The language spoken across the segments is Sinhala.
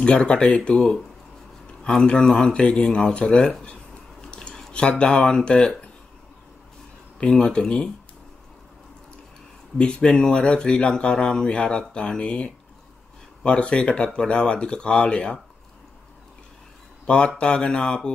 ගරු කටයුතු හාමුදුරන් වහන්සේගෙන් අවසර ශ්‍රද්ධාවන්ත පින්වතුනි බිස්බෙන් නුවර ශ්‍රී ලංකාරාම විහාරස්ථානයේ වර්ෂයකටත් වඩා අධික කාලයක් පවත්වාගෙන ආපු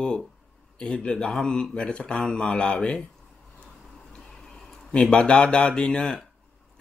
එහි දහම් වැඩසටහන් මාලාවේ මේ බදාදා දින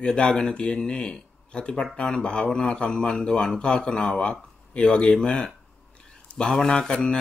යොදාගෙන තියෙන්නේ සතිපට්ඨාන භාවනා සම්බන්ධව අනුශාසනාවක් ඒ වගේම භාවනා කරන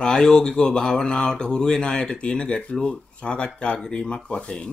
ප්‍රායෝගිකව භාවනාවට හුරු වෙන අයට තියෙන ගැටලු සාකච්ඡා කිරීමක් වශයෙන්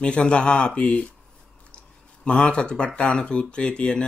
මේ සඳහා අපි මහා සතිපට්ඨාන සූත්‍රයේ තියෙන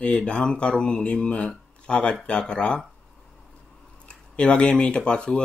ඒ දහම් කරුණු මුලින්ම සාකච්ඡා කරා. ඒ වගේම ඊට පසුව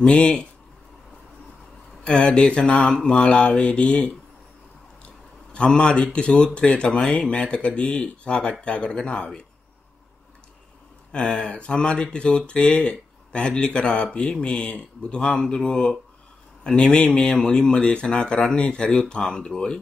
මේ දේශනා මාලාවේදී සම්මා දිට්ඨි සූත්‍රය තමයි මෑතකදී සාකච්ඡා කරගෙන ආවේ. සම්මා දිට්ඨි සූත්‍රයේ පැහැදිලි කරා අපි මේ බුදුහාමුදුරුවෝ නෙමෙයි මේ මුලින්ම දේශනා කරන්නේ සරියුත් හාමුදුරුවෝයි.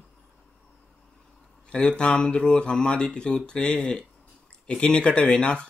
සරියුත් හාමුදුරුවෝ සම්මා දිට්ඨි සූත්‍රයේ එකිනෙකට වෙනස්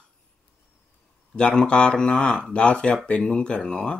ධර්මකාරණා 16ක් පෙන්눔 කරනවා.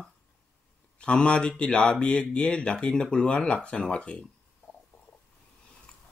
සම්මා දිට්ඨි ලාභියෙක්ගේ දකින්න පුළුවන් ලක්ෂණ වශයෙන්.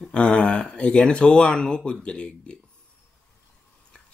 ඒ කියන්නේ සෝවාන් වූ පුජ්‍යලයේගේ.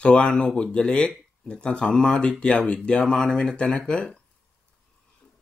සෝවාන් වූ පුජ්‍යලයේ නැත්නම් සම්මාදිට්ඨිය විද්‍යාමාන වෙන තැනක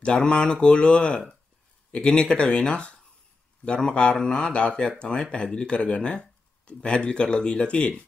ධර්මානුකූලව එකිනෙකට වෙනස් ධර්ම කාරණා 16ක් තමයි පැහැදිලි කරගෙන පැහැදිලි කරලා දීලා තියෙන්නේ.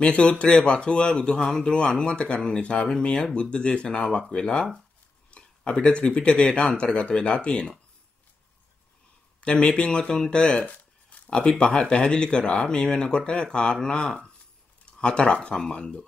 මේ සූත්‍රයේ පසුව බුදුහාමුදුරුව අනුමත කරන නිසා මේ බුද්ධ දේශනාවක් වෙලා අපිට ත්‍රිපිටකයට අන්තර්ගත වෙලා තියෙනවා. දැන් මේ පින්වතුන්ට අපි පැහැදිලි කරා මේ වෙනකොට කාරණා හතරක් සම්බන්ධව.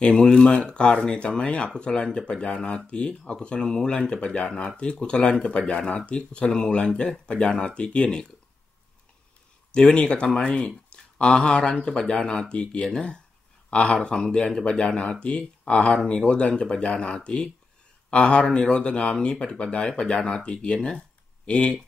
ඒ මුල්ම කාරණේ තමයි අකුසලංච පජානාති අකුසල මූලංච පජානාති කුසලංච පජානාති කුසල මූලංච පජානාති කියන එක. දෙවෙනි එක තමයි ආහාරංච පජානාති කියන ආහාර සමුදයංච පජානාති ආහාර නිරෝධංච පජානාති ආහාර නිරෝධ ගාමිනී පටිපදාය පජානාති කියන ඒ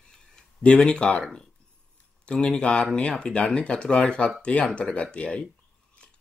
දෙවෙනි කාරණේ. තුන්වෙනි කාරණේ අපි දන්නේ චතුරාර්ය සත්‍යයේ අන්තර්ගතයයි.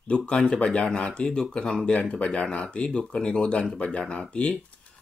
දුක්ඛංච පජානාති දුක්ඛ සමුදයංච පජානාති දුක්ඛ නිරෝධංච පජානාති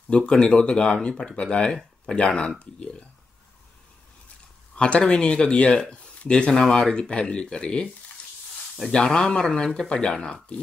දුක්ඛ නිරෝධ ගාමිනී පටිපදාය පජානාති කියලා. හතරවෙනි එක ගිය දේශනා වාරයේදී පැහැදිලි කරේ ජරා මරණංච පජානාති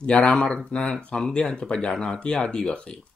ජරා මරණ සමුදයංච පජානාති ආදී වශයෙන්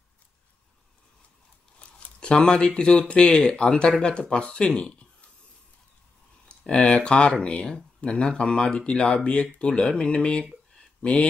සම්මාදිට්ඨි සූත්‍රයේ අන්තර්ගත පස්වෙනි කාරණය නැත්නම් සම්මාදිට්ඨිලාභියෙක් තුල මෙන්න මේ මේ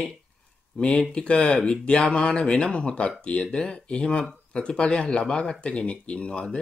මේ ටික විද්‍යාමාන වෙන මොහොතක් තියද එහෙම ප්‍රතිඵලයක් ලබාගත් කෙනෙක් ඉන්නවද?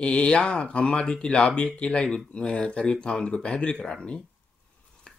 එයා සම්මාදිට්ඨිලාභියෙක් කියලායි සරියුත් හාමුදුරුවෝ පැහැදිලි කරන්නේ.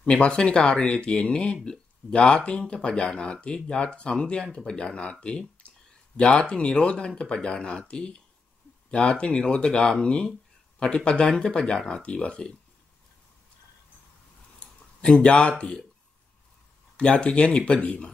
මේ පස්වෙනි කාර්යයේ තියෙන්නේ ජාතිංච පජානාති ජාති සමුදයංච පජානාති ජාති නිරෝධංච පජානාති ජාති නිරෝධ ගාමිනී පටිපදංච පජානාති වශයෙන්. දැන් ජාතිය. ජාති කියන්නේ ඉපදීම.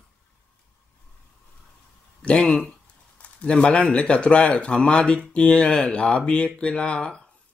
දැන් දැන් බලන්න චතුරාර්ය සම්මාදිට්ඨිය ලාභියෙක් වෙලා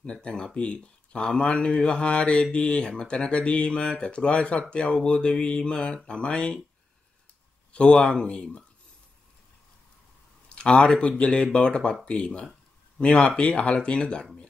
නැත්නම් අපි සාමාන්‍ය විවහාරයේදී හැමතැනකදීම චතුරාර්ය සත්‍ය අවබෝධ වීම තමයි සෝවාන් වීම. ආර්ය පුජ්‍යලේ බවට පත්වීම මේවා අපි අහලා තියෙන ධර්මය.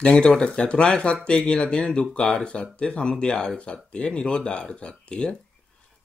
දැන් එතකොට චතුරාර්ය සත්‍ය කියලා තියෙන දුක්ඛ ආර්ය සත්‍ය, සමුදය ආර්ය සත්‍ය, නිරෝධ ආර්ය සත්‍ය,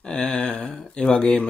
ඒ වගේම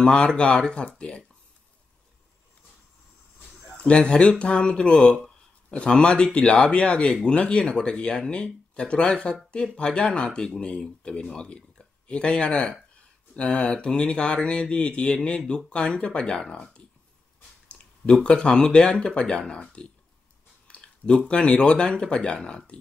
මාර්ග ආර්ය සත්‍යයි. දැන් හරියුත් හාමුදුරුවෝ සම්මාදිට්ඨි ලාභියාගේ ಗುಣ කියනකොට කියන්නේ චතුරාර්ය සත්‍ය පජානාති ගුණේ යුක්ත වෙනවා කියන එක. ඒකයි අර තුන්වෙනි කාරණේදී තියෙන්නේ දුක්ඛංච පජානාති. දුක්ඛ සමුදයංච පජානාති. දුක්ඛ නිරෝධංච පජානාති.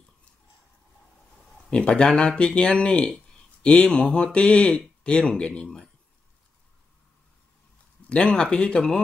මේ පජානාති කියන්නේ ඒ මොහොතේ තේරුම් ගැනීමයි. දැන් අපි හිතමු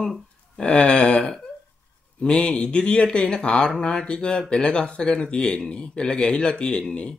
මේ ඉදිරියට එන කාරණා ටික පෙළ ගස්සගෙන තියෙන්නේ, පෙළ ගැහිලා තියෙන්නේ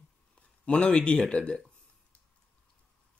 මොන විදිහටද?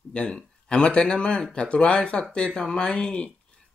දැන් හැමතැනම චතුරාර්ය සත්‍ය තමයි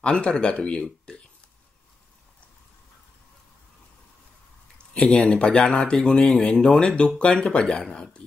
අන්තර්ගත විය යුත්තේ. ඒ කියන්නේ පජානාති ගුණයෙන් වෙන්න ඕනේ දුක්ඛංච පජානාති.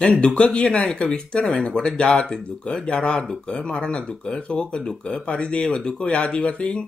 දැන් දුක කියන එක විස්තර වෙනකොට ජාති දුක, ජරා දුක, මරණ දුක, ශෝක දුක, පරිදේව දුක ආදී වශයෙන්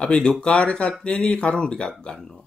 අපි දුක්ඛාර සත්‍යයේදී කරුණු ටිකක් ගන්නවා.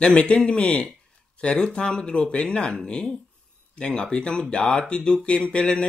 දැන් මෙතෙන්දි මේ සරුත් හාමුදුරුවෝ පෙන්වන්නේ දැන් අපි හිතමු ජාති දුකෙන් පෙළෙන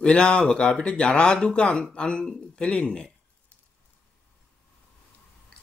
වෙලාවක අපිට ජරා දුක පෙළෙන්නේ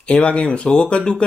ඒ වගේම ශෝක දුක,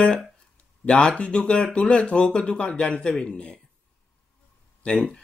ජාති දුක තුල ශෝක දුක ජනිත වෙන්නේ දැන්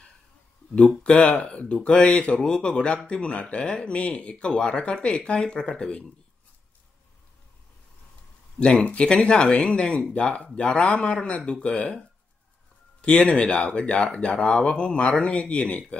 දුක්ඛ දුකේ ස්වરૂප ගොඩක් තිබුණාට මේ එක වරකට එකයි ප්‍රකට වෙන්නේ. දැන් ඒක නිසාවෙන් දැන් ජරා මරණ දුක කියන වෙලාවක ජරාව හෝ මරණය කියන එක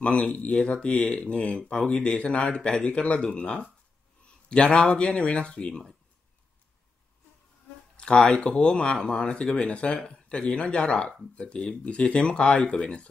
මම ඊයේ සතියේ මේ පහුගිය දේශනාවේදී පැහැදිලි කරලා දුන්නා. ජරාව කියන්නේ වෙනස් වීමයි. කායික හෝ මානසික වෙනසට කියන ජරා විශේෂයෙන්ම කායික වෙනස.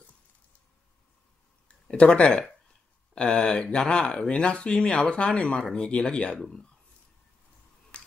එතකොට ජරා වෙනස් වීමේ අවසානයේ මරණය කියලා කියා දුන්නා.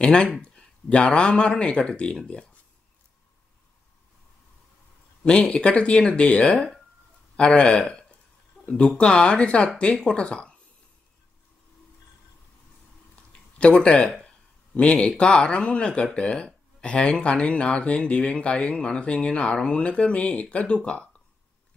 එහෙනම් ජරා මරණ එකට තියෙන දෙයක් මේ එකට තියෙන දෙය අර දුක්ඛ ආර්ය සත්‍යයේ කොටසක්. එතකොට මේ එක අරමුණකට ඇහෙන් කනෙන් නාසයෙන් දිවෙන් කයෙන් මනසෙන් එන අරමුණක මේ එක දුකක්.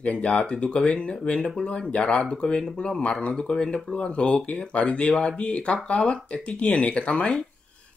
කියන්නේ ජාති දුක වෙන්න වෙන්න පුළුවන්, ජරා දුක වෙන්න පුළුවන්, මරණ දුක වෙන්න පුළුවන්, ශෝකය, පරිදේවාදී එකක් ආවත් ඇති කියන එක තමයි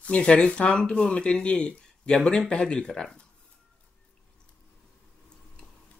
මේ සරිත් සාමුද්‍රෝ මෙතෙන්දී ගැඹුරින් පැහැදිලි කරන්නේ.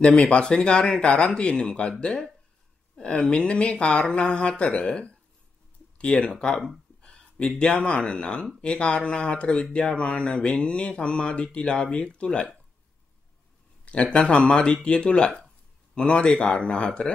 දැන් මේ පස්වෙනි කාරණේට අරන් තියෙන්නේ මොකද්ද? මෙන්න මේ කාරණා හතර තියෙන විද්‍යාමාන නම් ඒ කාරණා හතර විද්‍යාමාන වෙන්නේ සම්මාදිට්ඨිලාභියෙක් තුලයි. නැත්නම් සම්මාදිට්ඨිය තුලයි. මොනවද ඒ කාරණා හතර?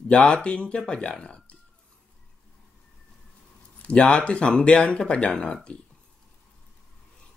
ජාතිංච පජානාති. ජාති සම්දයංච පජානාති.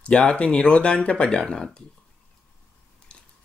ජාති නිරෝධංච පජානාති.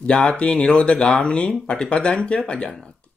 ජාති නිරෝධ ගාමිනී පටිපදංච පජානාති.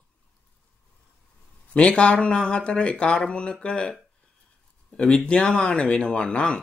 මේ කාරණා හතර ඒ කාර්මුණක විද්‍යාමාන වෙනවා නම්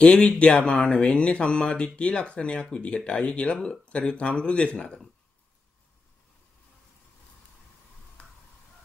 ඒ විද්‍යාමාන වෙන්නේ සම්මාදිට්ඨිය ලක්ෂණයක් විදිහටයි කියලා කරියුත් හාමුදුරු දේශනා කරනවා.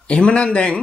එහෙමනම් දැන්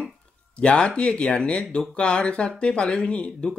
ජාතිය කියන්නේ දුක්ඛ ආර්ය සත්‍යයේ පළවෙනි දුක.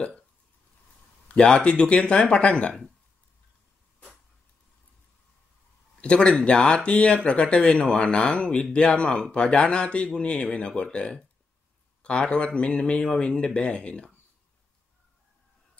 ජාති දුකෙන් තමයි පටන් ගන්න. එතකොට ಜಾතිය ප්‍රකට වෙනවා නම් විද්‍යාම පජානාති ගුණේ වෙනකොට කාටවත් මෙන්න මේවා වෙන්න බෑ එහෙනම්.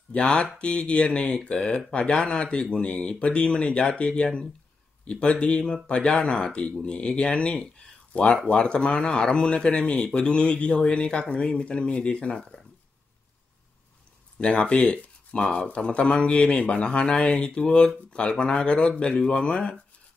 ಜಾති කියන එක පජානාති ගුණේ ඉපදීමනේ ಜಾතිය කියන්නේ. ඉපදීම පජානාති ගුණේ. ඒ කියන්නේ වර්තමාන අරමුණක නෙමෙයි ඉපදුණු විදිහ හොයන එකක් නෙමෙයි මෙතන මේ දේශනා කරන්නේ. දැන් අපේ මා තම තමන්ගේ මේ බණහන අය හිතුවොත් කල්පනා කරොත් බැලුවම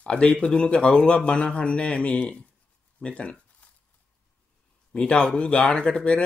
අද ඉපදුණු කවුරුවක් බණ අහන්නේ මේ මෙතන. මීට අවුරුදු ගානකට පෙර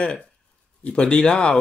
ඉපදිලා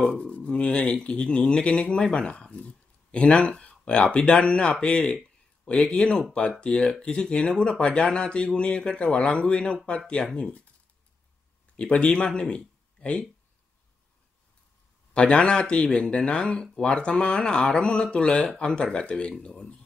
ඉන්න කෙනෙක්මයි බණ අහන්නේ. එහෙනම් ඔය අපි දන්න අපේ ඔය කියන උප්පත්තිය කිසි කෙනෙකුට පජානාති ගුණයකට වළංගු වෙන උප්පත්තියක් නෙමෙයි. ඉපදීමක් නෙමෙයි. ඇයි? පජානාති වෙන්න නම් වර්තමාන ආරමුණ තුල අන්තර්ගත වෙන්න ඕනේ.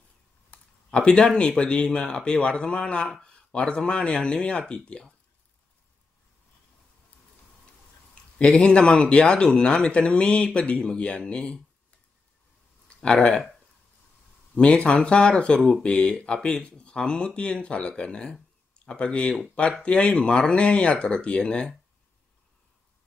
අපි දන්නේ ඉපදීම අපේ වර්තමාන වර්තමානයක් නෙවෙයි අතීතය. ඒකින්ද මං කියා දුන්නා මෙතන මේ ඉපදීම කියන්නේ අර මේ සංසාර ස්වરૂපේ අපි සම්මුතියෙන් සලකන අපගේ උප්පත්තියයි මරණයයි අතර තියෙන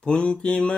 පුංචිම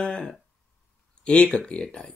ඒකකයටයි.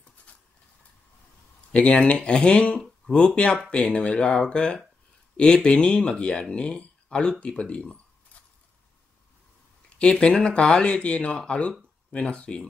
ඒ කියන්නේ ඇහෙන් රූපයක් පේන වෙලාවක ඒ පෙනීම කියන්නේ අලුත් ඉපදීම. ඒ පෙනෙන කාලයේ තියෙන අලුත් වෙනස් වීම.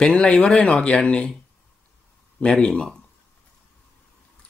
පෙන්ලා ඉවර වෙනවා කියන්නේ මැරීම.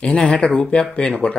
එහෙනම් ඇහැට රූපයක් පේනකොට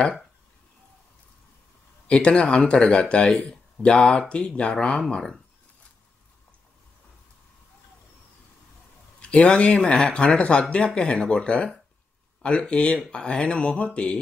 එතන අන්තර්ගතයි ජාති ජරා මරණ. ඒ වගේම කනට සද්දයක් ඇහෙනකොට ඒ ඇහෙන මොහොතේ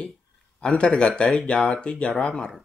අන්තර්ගතයි ජාති ජරා මරණ.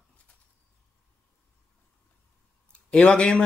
ඒ වගේම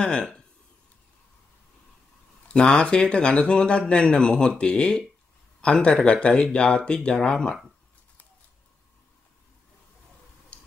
නාසයට ගඳ සුවඳක් දැනෙන මොහොතේ අන්තර්ගතයි ජාති ජරා මරණ.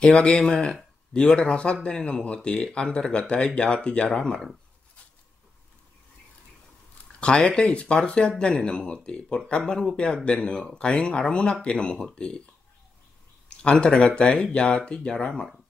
ඒ වගේම දිවට රසක් දැනෙන මොහොතේ අන්තර්ගතයි ජාති ජරා මරණ. කයට ස්පර්ශයක් දැනෙන මොහොතේ පොට්ටබ්බ රූපයක් දැනෙන කයෙන් අරමුණක් එන මොහොතේ අන්තර්ගතයි ජාති ජරා මරණ.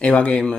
ඒ වගේම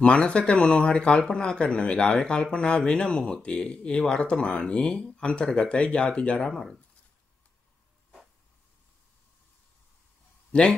මනසට මොනවා හරි කල්පනා කරන වෙලාවේ කල්පනා වෙන මොහොතේ ඒ වර්තමානයේ අන්තර්ගතයි ජාති ජරා මරණ. දැන්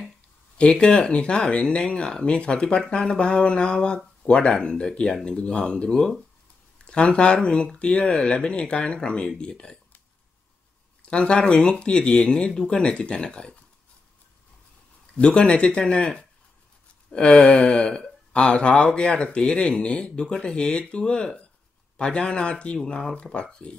ඒක නිසා වෙන්නේ මේ සතිපට්ඨාන භාවනාවක් වඩන්න කියන්නේ බුදුහාමුදුරුවෝ සංසාර විමුක්තිය ලැබෙන ඒකායන ක්‍රමයේ විදිහටයි. සංසාර විමුක්තිය තියෙන්නේ දුක නැති තැනකයි. දුක නැති තැන ආ ශ්‍රාවකයාට තේරෙන්නේ දුකට හේතුව පජානාති වුණාට පස්සේ.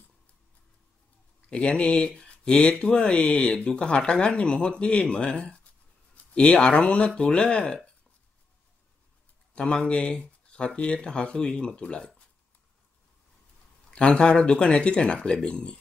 ඒ කියන්නේ හේතුව ඒ දුක හටගන්නේ මොහොතේම ඒ අරමුණ තුල තමන්ගේ සතියට හසු වීම තුලයි. සංසාර දුක නැති තැනක් ලැබෙන්නේ.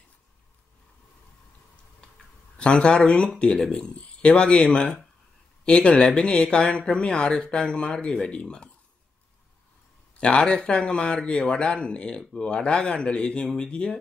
සංසාර විමුක්තිය ලැබෙන්නේ. ඒ වගේම ඒක ලැබෙන ඒකායන ක්‍රමයේ ආර්ය ශ්‍රාංග මාර්ගයේ වැඩිමයි. ආර්ය ශ්‍රාංග මාර්ගයේ වඩන්නේ වඩා ගන්න ලේසිම විදිය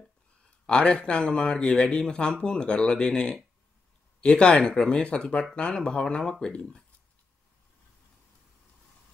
ආර්ය ශ්‍රාංග මාර්ගයේ වැඩිම සම්පූර්ණ කරලා දෙන ඒකායන ක්‍රමයේ සතිපට්ඨාන භාවනාවක් වැඩිමයි.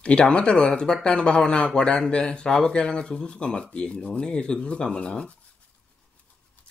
ඊට අමතරව සතිපට්ඨාන භාවනාවක් වඩන්න ශ්‍රාවකයා ළඟ සුදුසුකමක් තියෙන්න ඕනේ. ඒ සුදුසුකම නම්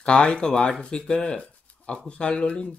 කායික වාචික අකුසල් වලින්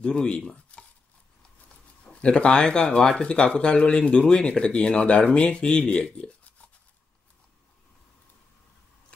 දුරු වීමයි. එතකොට කායක වාචසික අකුසල් වලින් දුර වෙන එකට කියනවා ධර්මයේ සීලිය කියලා.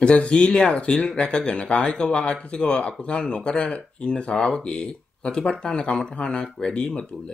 එතකොට සීලය සීල් රැකගෙන කායික වාචසික අකුසල් නොකර ඉන්න ශ්‍රාවකේ සතිපට්ඨාන කමඨහනක් වැඩිම තුල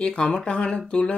ඒ කමඨහන තුල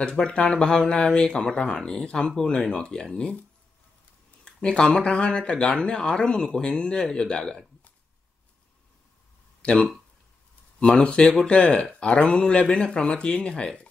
සතිපට්ඨාන භාවනාවේ කමඨහනේ සම්පූර්ණ වෙනවා කියන්නේ මේ කමඨහනට ගන්න අරමුණු කොහෙන්ද යොදාගන්නේ දැන් මිනිස්සෙකුට අරමුණු ලැබෙන ක්‍රම තියෙන්නේ හයයි.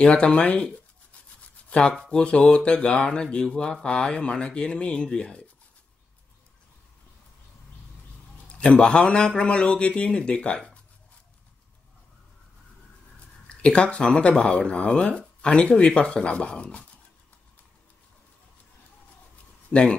ඒවා තමයි චක්කු, සෝත, ගාන, જીවහා, කාය, මන කියන මේ ඉන්ද්‍රිය හය. දැන් භාවනා ක්‍රම ලෝකේ තියෙන්නේ දෙකයි. එකක් සමත භාවනාව, අනික විපස්සනා භාවනාව. දැන්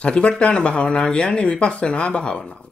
සතිපට්ඨාන භාවනාව කියන්නේ විපස්සනා භාවනාව.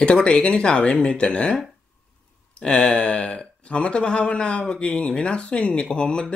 එතකොට ඒක නිසා මෙතන සමත භාවනාවකින් වෙනස් වෙන්නේ කොහොමද?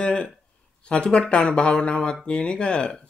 සතිපට්ඨාන භාවනාවක් කියන එක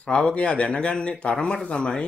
ශ්‍රාවකයා දැනගන්නේ තරමට තමයි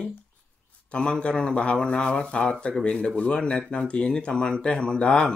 තමන් කරන භාවනාව සාර්ථක වෙන්න පුළුවන්. නැත්නම් තියෙන්නේ තමන්ට හැමදාම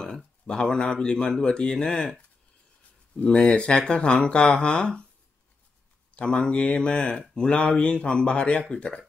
භාවනා පිළිබඳව තියෙන මේ සැක සංකාහා තමන්ගේම මුලාවීම් සම්භාරයක් විතරයි.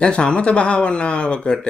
දැන් සමත භාවනාවකට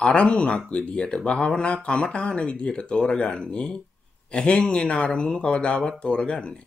අරමුණක් විදිහට භාවනා කමඨාන විදිහට තෝරගන්නේ ඇහෙන් එන අරමුණු කවදාවත් තෝරගන්නේ.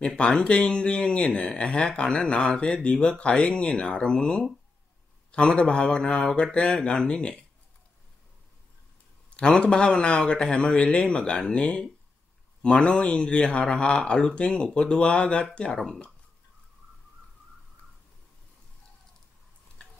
මේ පංච ඉන්ද්‍රියෙන් එන ඇහැ කන නාසය දිව කයෙන් එන අරමුණු සමත භාවනාවකට ගන්නෙ නෑ. සමත භාවනාවකට හැම වෙලෙම ගන්නේ මනෝ ඉන්ද්‍රිය හරහා අලුතෙන් උපදවා ගත්තේ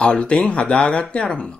අලුතෙන් හදාගත්තේ අරමුණ.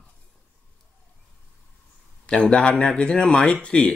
දැන් උදාහරණයක් විදිහට මෛත්‍රිය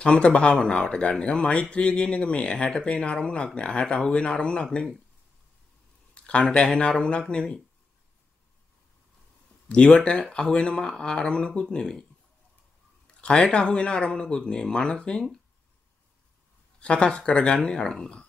සමත භාවනාවට ගන්න එක මෛත්‍රිය කියන එක මේ ඇහැට පේන අරමුණක් නෙවෙයි. ඇහැට අහු වෙන අරමුණක් නෙවෙයි. කනට ඇහෙන අරමුණක් නෙවෙයි. දිවට අහු වෙන අරමුණකුත් නෙවෙයි. කයට අහු වෙන අරමුණකුත් නෙවෙයි. මනසෙන් සකස් කරගන්නේ අරමුණ.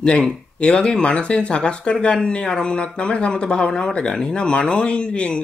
දැන් ඒ වගේ මනසෙන් සකස් කරගන්නේ අරමුණක් තමයි සමත භාවනාවට ගන්න. එහෙනම් මනෝ ඉන්ද්‍රියෙන්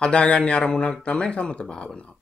හදාගන්නේ අරමුණක් තමයි සමත භාවනාව.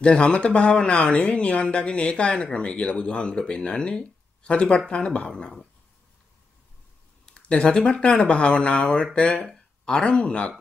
දැන් සමත භාවනාව නෙවෙයි නිවන් දකින්න ඒකායන ක්‍රමය කියලා බුදුහාමුදුරුවෝ පෙන්වන්නේ සතිපට්ඨාන භාවනාව. දැන් සතිපට්ඨාන භාවනාවට අරමුණක්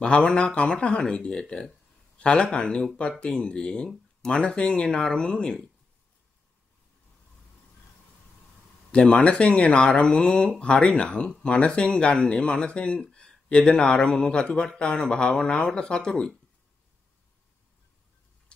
භාවනා කමටහන විදියට සලකන්නේ උප්පත්ති ඉන්ද්‍රියෙන් මනසෙන් එන අරමුණු නෙවෙයි. දැන් මනසෙන් එන අරමුණු හරිනම් මනසෙන් ගන්නෙ මනසෙන් යෙදෙන අරමුණු සතිපට්ඨාන භාවනාවට සතුරුයි.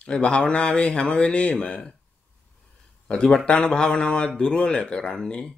ඔය භාවනාවේ හැම වෙලෙම සතිපට්ඨාන භාවනාව දුර්වල කරන්නේ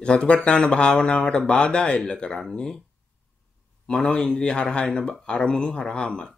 සතිපට්ඨාන භාවනාවට බාධා එල්ල කරන්නේ මනෝ ඉන්ද්‍රිය හරහා එන අරමුණු හරහාමයි.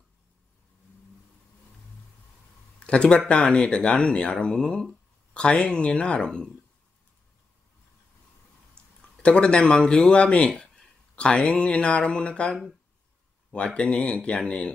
සතිපට්ඨානයට ගන්න අරමුණු කයෙන් එන අරමුණු. එතකොට දැන් මං කිව්වා මේ කයෙන් එන අරමුණක වචනේ කියන්නේ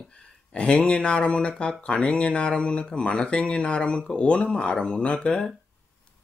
ඇහෙන් එන අරමුණක කනෙන් එන අරමුණක මනසෙන් එන අරමුණක ඕනම අරමුණක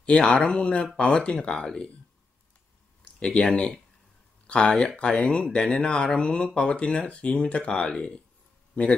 ඒ අරමුණ පවතින කාලේ. ඒ කියන්නේ කාය කයෙන් දැනෙන අරමුණු පවතින සීමිත කාලයේ මේක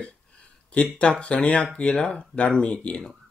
චිත්තක්ෂණයක් කියලා ධර්මයේ කියනවා.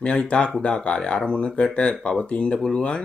මේ ඊටා කුඩා කාලේ අරමුණකට පවතින්න පුළුවන්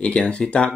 ඒ කියන්නේ සිතක්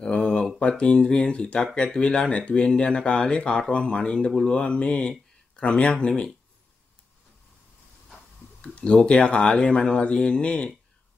උපතීන්ද්‍රියෙන් සිතක් ඇති වෙලා නැති වෙන්න යන කාලේ කාටවත් මනින්න පුළුවන් මේ ක්‍රමයක් නෙමෙයි. ලෝකයා කාලය මනලා තියෙන්නේ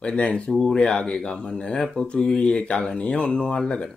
ඔය දැන් සූර්යාගේ ගමන පෘථිවියේ චලනය ඔන්නෝ අල්ලගෙන.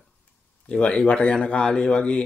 ඒවා ඒවට යන කාලේ වගේ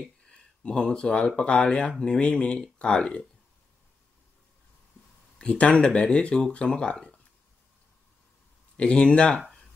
මොහොම ස්වල්ප කාලයක් නෙමෙයි මේ කාලය. හිතන්න බැරි සූක්ෂම කාලයක්. ඒකින්ද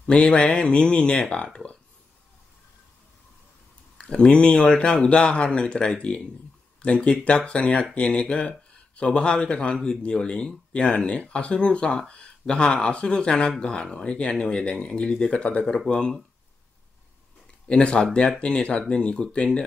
මේවැ මිමි නෑ කාටවත්. මිමි වලට උදාහරණ විතරයි තියෙන්නේ. දැන් චිත්තක්ෂණයක් කියන එක ස්වභාවික සංසිද්ධිය වලින් කියන්නේ අසුරු ගහ අසුරු සැනක් ගහනවා. ඒ කියන්නේ ඔය දැන් ඇඟිලි දෙක තද කරපුවම එන සද්දයක් තියෙන්නේ සද්දෙන් නිකුත් වෙන්න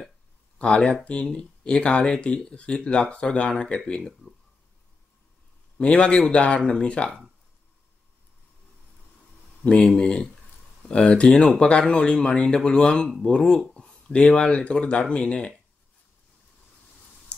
කාලයක් තියෙන්නේ. ඒ කාලයේ සීත් ලක්ෂ ගාණක් ඇති වෙන්න පුළුවන්. මේ වගේ උදාහරණ මිසක් මේ මේ තියෙන උපකරණ වලින් මනින්න පුළුවන් බොරු දේවල් එතකොට ධර්මයේ නෑ.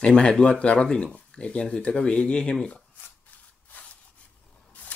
එහෙම හැදුවත් වැරදිනවා. ඒ කියන්නේ සිතක වේගය එහෙම එකක්.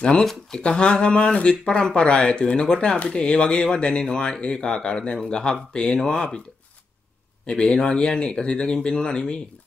නමුත් එක හා සමාන සිත් පරම්පරා ඇති වෙනකොට අපිට ඒ වගේ ඒවා දැනෙනවා ඒකාකාර. දැන් ගහක් පේනවා අපිට. මේ පේනවා කියන්නේ එක සිතකින් පෙනුණා නෙමෙයි.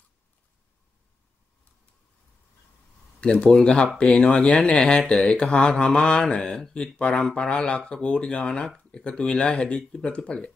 දැන් පොල් ගහක් පේනවා කියන්නේ ඇහැට ඒක හා සමාන සිත් පරම්පරා ලක්ෂ කෝටි ගාණක් එකතු වෙලා හැදිච්ච ප්‍රතිඵලයක්.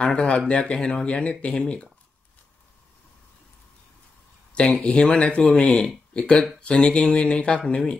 කනට ශබ්දයක් ඇහෙනවා කියන්නේ එහෙම එකක්. දැන් එහෙම නැතුව මේ එක ශනිකින් වෙන එකක් නෙමෙයි.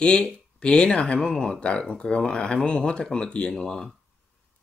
ඒ පේන හැම මොහොතකම හැම මොහොතකම තියෙනවා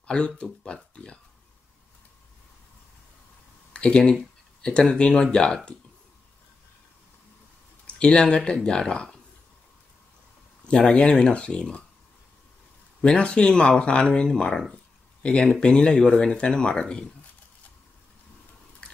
අලුත් උප්පත්තිය. ඒ කියන්නේ එතන තියෙනවා ಜಾති. ඊළඟට ජරා. ජරා කියන්නේ වෙනස් වීම. වෙනස් වීම අවසාන වෙන්නේ මරණය. ඒ කියන්නේ පෙනිලා ඉවර වෙන තැන මරණය.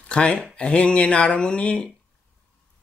කය ඇහෙන් එන අරමුණේ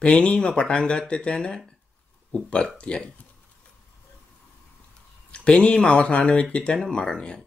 පෙනීම පටන් ගත්ත තැන උප්පත්තියයි. පෙනීම අවසාන වෙච්ච තැන මරණයයි.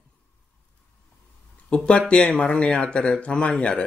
උප්පත්තියයි මරණය අතර තමයි අර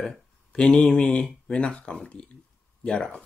පෙනීමේ වෙනස්කම තියෙන්නේ. ජරාව.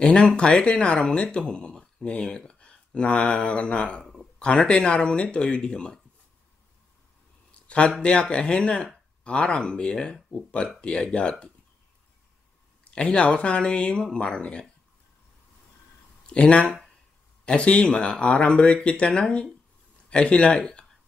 එහෙනම් කයට එන අරමුණෙත් ඔහොමමයි. මේ කනට එන අරමුණෙත් ওই විදිහමයි. සද්දයක් ඇහෙන ආරම්භය උප්පත්තිය ජාති. ඇහිලා අවසාන වීම මරණයයි. එහෙනම් ඇසීම ආරම්භ වෙච්ච තැනයි ඇසිලා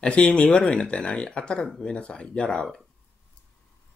ඇසීම ඉවර වෙන තැනයි අතර වෙනසයි ජරාවයි.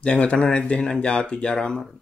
දැන් ඔතන නැද්ද එහෙනම් ජාති ජරා මරණ.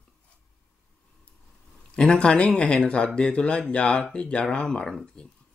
එහෙනම් කණෙන් ඇහෙන සද්දය තුල ජාති ජරා මරණ තියෙනවා.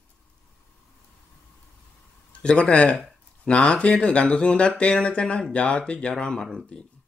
එතකොට නාසයට ගඳ සුවඳක් තේරෙන තැන ජාති ජරා මරණ තියෙනවා.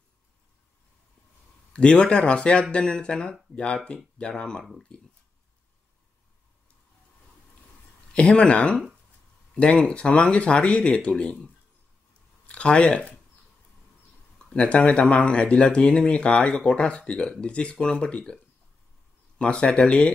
දිවට රසයක් දැනෙන තැන ජාති ජරා මරණ තියෙනවා. එහෙමනම් දැන් සමන්ගේ ශාරීරිය තුලින් කය නැත්නම් තමන් හැදිලා තියෙන මේ කායික කොටස් ටික දිසිස් කුණප ටික මස් ඇටලේ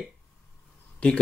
ටික.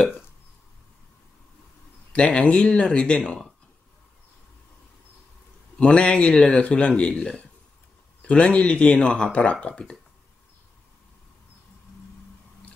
දැන් ඇඟිල්ල රිදෙනවා. මොන ඇඟිල්ලද? සුළඟිල්ල. සුළඟිලි තියෙනවා හතරක් අපිට.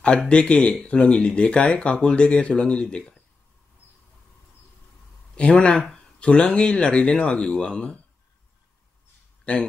අත් දෙකේ සුළඟිලි දෙකයි කකුල් දෙකේ සුළඟිලි දෙකයි. එහෙමනම් සුළඟිල්ල රිදෙනවා කිව්වම දැන්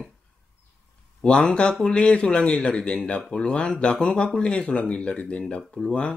වම් කකුලේ සුළඟිල්ල රිදෙන්නත් පුළුවන් දකුණු කකුලේ සුළඟිල්ල රිදෙන්නත් පුළුවන්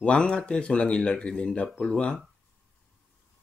වම් අතේ සුළඟිල්ල රිදෙන්නත් පුළුවන්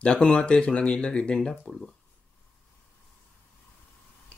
දකුණු අතේ සුළඟිල්ල රිදෙන්නත් පුළුවන්.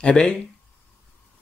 හැබැයි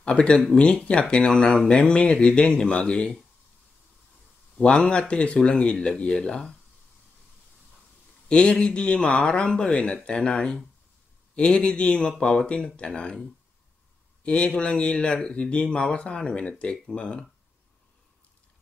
අපිට මිනිත්යක් එනවා දැන් මේ රිදෙන්නේ මගේ වම් අතේ සුළඟිල්ල කියලා. ඒ රිදීම ආරම්භ වෙන තැනයි ඒ රිදීම පවතින තැනයි. ඒ සුළඟිල්ල රිදීම අවසාන වෙන තෙක්ම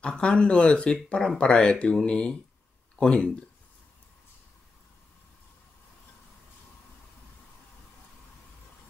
අකණ්ඩව සිත් પરම්පරාව ඇති උනේ කොහින්ද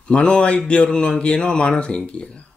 මනෝවෛද්‍යවරුන් කියනවා මානසෙන් කියලා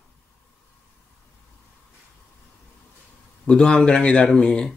බුදුහාමුදුරන්ගේ ධර්මයේ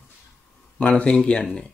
මනසෙන් කියන්නේ.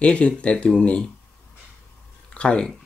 ඒ සිත් ඇති උනේ කයෙන්.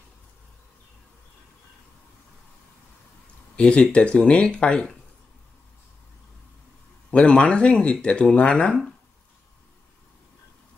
ඒ සිත් ඇති උනේ කයෙන්. මොකද මනසෙන් සිත් ඇති වුණා නම්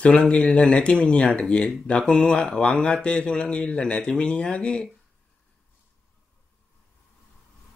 සුලංගිල්ල නැති මිනිහාට ගියේ දකුණු වම් අතේ සුලංගිල්ල නැති මිනිහාගේ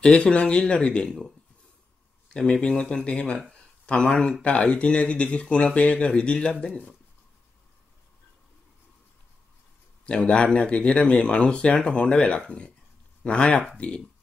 ඒ සුලංගිල්ල රිදෙන්න ඕනේ. දැන් මේ පින්වතුන්ට එහෙම Tamanට අයිති නැති දෙතිස් කුණපයක රිදිල්ලක් දැනෙනවා. දැන් උදාහරණයක් විදිහට මේ මිනිස්යාන්ට හොඬ වැලක් නෑ. නහයක් තියෙන්නේ.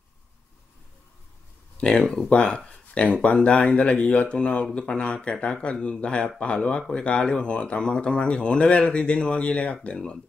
නේ උපා දැන් උපන්දා ඉඳලා ජීවත් වුණා අවුරුදු 50ක් 60ක් 10ක් 15ක් ওই කාලේ තමන් තමන්ගේ හොඬ වැල රිදෙනවා කියලා එකක් දැනනවද?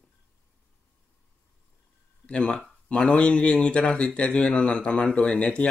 දැන් මනෝ ඉන්ද්‍රියෙන් විතරක් සිත් ඇති වෙනවා නම් තමන්ට ඔය නැති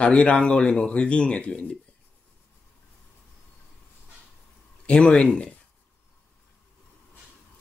ශරීරාංග වලින් රිදීම් ඇති වෙන්නේ. එහෙම වෙන්නේ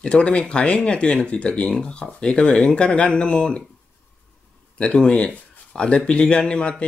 එතකොට මේ කයෙන් ඇති වෙන සිතකින් ඒක වෙන් කර ගන්න ඕනේ. නැතු මේ අද පිළිගන්නේ මතය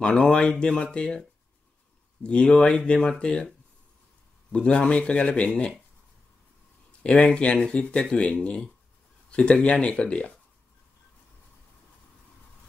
මනෝවෛද්‍ය මතය ජීව වෛද්‍ය මතය බුදුහාම එක ගැලපෙන්නේ නැහැ. එවෙන් කියන්නේ සිත් ඇති වෙන්නේ සිත කියන්නේ එක දෙයක්.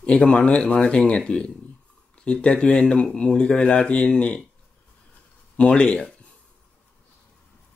ඒක මන මනසෙන් ඇති වෙන්නේ. සිත් ඇති වෙන්න මූලික වෙලා තියෙන්නේ මොළය.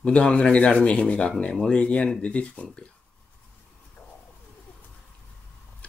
බුදුහාමුදුරන්ගේ ධර්මයේ එහෙම එකක් නැහැ. මොලේ කියන්නේ දෙතිස් කුණුපය.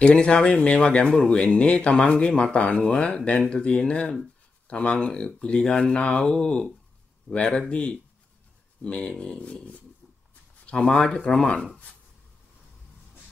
ඒක නිසා මේවා ගැඹුරු වෙන්නේ තමන්ගේ මත අනුව දැනට තියෙන තමන් පිළිගන්නා වූ වැරදි මේ සමාජ ක්‍රම අනුව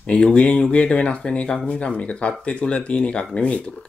මේ යුගයෙන් යුගයට වෙනස් වෙන එකක් මිසක් මේක සත්‍ය තුල තියෙන එකක් නෙමෙයි එතකොට.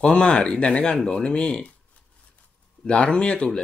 කොහොම හරි දැනගන්න ඕනේ මේ ධර්මයේ තුල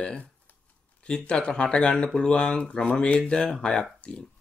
සිත් අත හට ගන්න පුළුවන් ක්‍රමවේද හයක් තියෙනවා.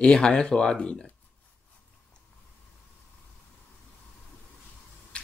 ඒ හය ස්වාධීනයි.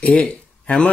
ඒ හැම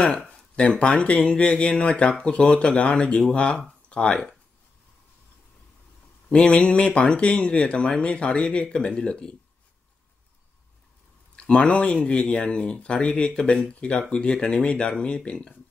දැන් පංච ඉන්ද්‍රිය කියනවා චක්කු සෝත ගාන જીවහා කාය. මේ මෙන්න මේ පංච ඉන්ද්‍රිය තමයි මේ ශරීරය එක්ක බැඳිලා තියෙන්නේ. මනෝ ඉන්ද්‍රිය කියන්නේ ශරීරය එක්ක බැඳිච්ච එකක් විදිහට නෙමෙයි ධර්මයේ පෙන්වන්නේ.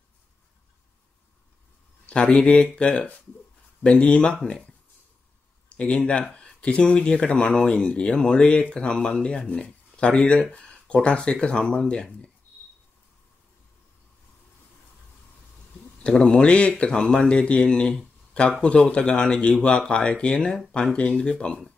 ශරීරය එක්ක බැඳීමක් නැහැ. ඒකින්ද කිසිම විදිහකට මනෝ ඉන්ද්‍රිය මොළයේ එක්ක සම්බන්ධයක් නැහැ. ශරීර කොටස් එක්ක සම්බන්ධයක් නැහැ. එතකොට මොළයේ එක්ක සම්බන්ධය තියෙන්නේ චක්කු සෝත ගාන ජීවහා කාය කියන පංචේන්ද්‍රිය පමණයි.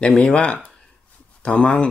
දැන් මේවා තමන්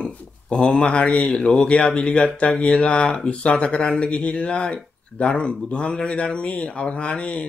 කොහොම හරි ලෝකයා පිළිගත්තා කියලා විශ්වාස කරන්න ගිහිල්ලා ධර්ම බුදුහාමුදුරගේ ධර්මයේ අවසානයේ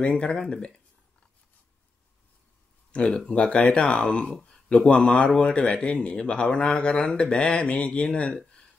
වෙන් කරගන්න බෑ. නේද? හුඟක් අයට ලොකු අමාරු වලට වැටෙන්නේ භාවනා කරන්න බෑ මේ කියන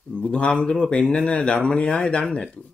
බුදුහාමුදුරුව පෙන්නන ධර්ම න්‍යාය දන්නේ නැතුව.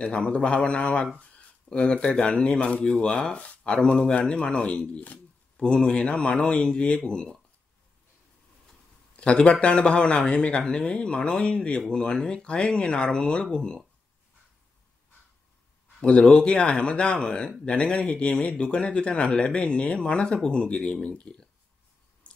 දැන් සමත භාවනාවකට ගන්නේ මං කිව්වා අරමුණු ගන්නෙ මනෝ ඉන්ද්‍රිය. පුහුණු වෙනා මනෝ ඉන්ද්‍රියේ පුහුණුව. සතිපට්ඨාන භාවනාව මෙහෙම එකක් නෙමෙයි මනෝ ඉන්ද්‍රිය පුහුණුවක් නෙමෙයි කයෙන් එන අරමුණු වල පුහුණුව. මොකද ලෝකයා හැමදාම දැනගෙන හිටියේ මේ දුක නැති තැන ලැබෙන්නේ මනස පුහුණු කිරීමෙන් කියලා.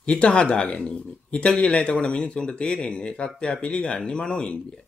හිත හදා ගැනීම. හිත කියලා එතකොට මිනිසුන්ට තේරෙන්නේ සත්‍යය පිළිගන්නේ මනෝ ඉන්ද්‍රියයි.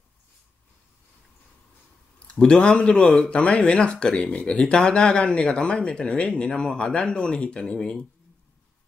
බුදුහාමුදුරුවෝ තමයි වෙනස් කරේ මේක. හිත හදාගන්න එක තමයි මෙතන වෙන්නේ. නම හදන්න ඕනේ හිත නෙවෙයි.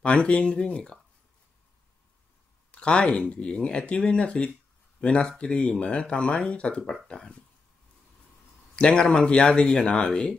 පංචේන්ද්‍රියෙන් එක. කායේන්ද්‍රියෙන් ඇති වෙන වෙනස් කිරීම තමයි සතිපට්ඨාන. දැන් අර මං කියා දෙගියන ආවේ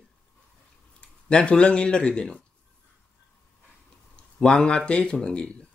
දැන් සුළඟිල්ල රිදෙනවා. වම් අතේ සුළඟිල්ල.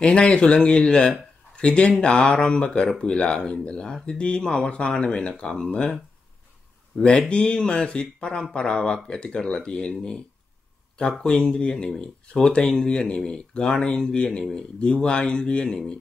එහෙනම් ඒ සුළඟිල්ල රිදෙන්න ආරම්භ කරපු වෙලාවෙ ඉඳලා රිදීම අවසන් වෙනකම්ම වැඩිම සිත් પરම්පරාවක් ඇති කරලා තියෙන්නේ චක්කු ඉන්ද්‍රිය නෙමෙයි සෝත ඉන්ද්‍රිය නෙමෙයි ගාන ඉන්ද්‍රිය නෙමෙයි දිව්වා ඉන්ද්‍රිය නෙමෙයි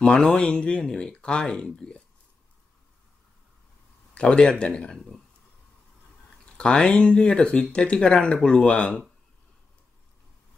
මනෝ ඉන්ද්‍රිය නෙමෙයි කාය ඉන්ද්‍රිය. තව දෙයක් දැනගන්න ඕන. කාය ඉන්ද්‍රියට සිත් ඇති කරන්න පුළුවන්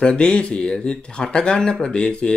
ප්‍රදේශය, සිත් හටගන්න ප්‍රදේශය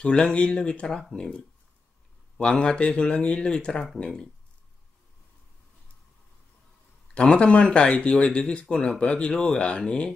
සුලංගිල්ල විතරක් නෙමෙයි. වම් අතේ සුලංගිල්ල විතරක් නෙමෙයි. තම තමන්ට අයිති ওই දෙතිස් කුණප කිලෝ ගානේ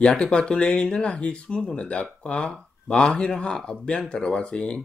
යටිපතුලේ ඉඳලා හිස් මුදුන දක්වා බාහිර හා අභ්‍යන්තර වශයෙන්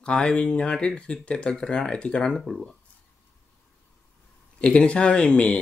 කාය විඤ්ඤාණයට සිත් ඇති කරන්න පුළුවන්. ඒක නිසා මේ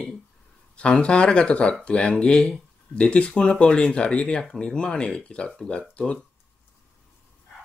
සංසාරගත සත්වයන්ගේ දෙතිස් කුණ පොලින් ශරීරයක් නිර්මාණය වෙච්ච සත්තු ගත්තොත්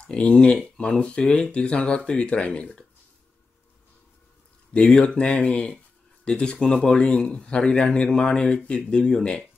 ඉන්නේ මිනිස්සුවේ තිරිසන් සත්ත්ව විතරයි මේකට. දෙවියොත් නෑ මේ දෙතිස් කුණ පොලින් ශරීරයක් නිර්මාණය වෙච්ච දෙවියෝ නෑ.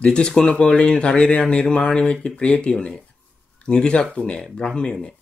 දෙතිස් කුණ පොලින් ශරීරයක් නිර්මාණය වෙච්ච ප්‍රේතියෝ නෑ. නිරිසත්තු නෑ, බ්‍රහ්මයෝ නෑ.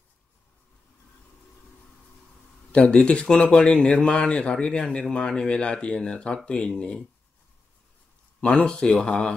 දැන් දෙතිස් කුණ පොලින් නිර්මාණය ශරීරයක් නිර්මාණය වෙලා තියෙන සත්තු ඉන්නේ මිනිස්සයෝ හා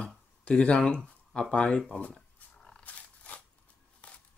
තිරිසන් අපායේ පමණයි.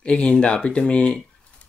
ඒකින්ද අපිට මේ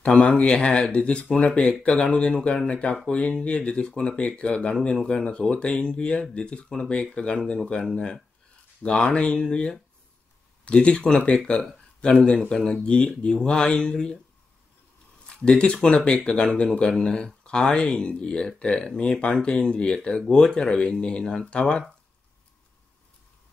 තමන්ගේ ඇහැ දෙතිස් කුණපේ එක්ක ගනුදෙනු කරන චක්කු ඉන්ද්‍රිය දෙතිස් කුණපේ එක්ක ගනුදෙනු කරන සෝත ඉන්ද්‍රිය දෙතිස් කුණපේ එක්ක ගනුදෙනු කරන ගාන ඉන්ද්‍රිය දෙතිස් කුණපේ එක්ක ගනුදෙනු කරන ජීවහා ඉන්ද්‍රිය දෙතිස් කුණපේ එක්ක ගනුදෙනු කරන කාය ඉන්ද්‍රියට මේ පංච ඉන්ද්‍රියට ගෝචර වෙන්නේ නම් තවත්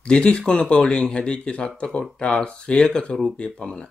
දෙතිස් කුණප වලින් හැදිච්ච සත්ව කොට්ටා ශ්‍රේයක ස්වરૂපයේ පමණයි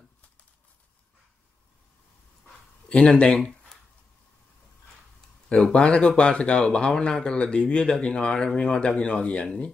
එහෙනම් දැන් උපාසක උපාසිකාව භාවනා කරලා දිව්‍ය දකින්නවා මේවා දකින්නවා කියන්නේ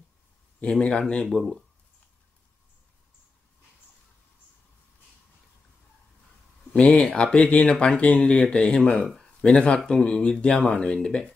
එහෙම එකක් නෙවෙයි බොරුව. මේ අපේ තියෙන පංචේන්ද්‍රියට එහෙම වෙන සත්තු විද්‍යාමාන වෙන්න බෑ.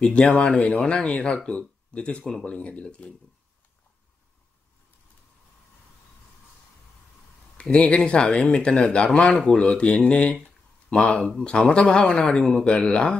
විද්‍යාමාන වෙනවා නම් ඒ සත්තු දෙතිස් කුණ වලින් හැදිලා තියෙනවා. ඉතින් ඒක නිසා වෙන් මෙතන ධර්මානුකූලව තියෙන්නේ සමත භාවනා දිනු කරලා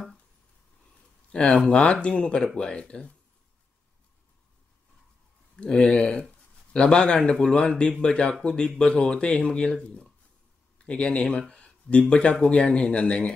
හුඟා දිනු කරපු අයට ලබා ගන්න පුළුවන් දිබ්බ චක්කු දිබ්බ සෝතේ එහෙම කියලා තියෙනවා. ඒ කියන්නේ එහෙම දිබ්බ චක්කු කියන්නේ එහෙනම් දැන්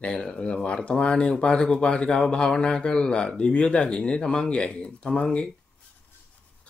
දැන් වර්තමානයේ උපාසක උපාසිකාව භාවනා කරලා දිව්‍ය දකින්නේ තමන්ගේ ඇහෙන්. තමන්ගේ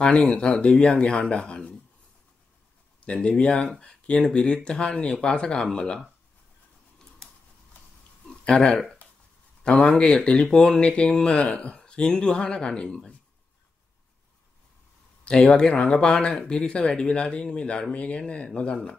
කනින් දෙවියන්ගේ හඬ අහන්නේ. දැන් දෙවියන් කියන පිරිත් අහන්නේ උපාසක අම්මලා. අර තමන්ගේ ටෙලිෆෝන් එකකින්ම සින්දු අහන කණින්මයි. ඒ වගේ රංගපාන පිරිස වැඩි වෙලා තියෙන මේ ධර්මයේ ගැන නොදන්නා.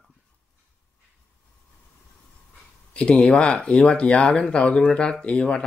ඉතින් ඒවා ඒවා තියාගෙන තවදුරටත් ඒවට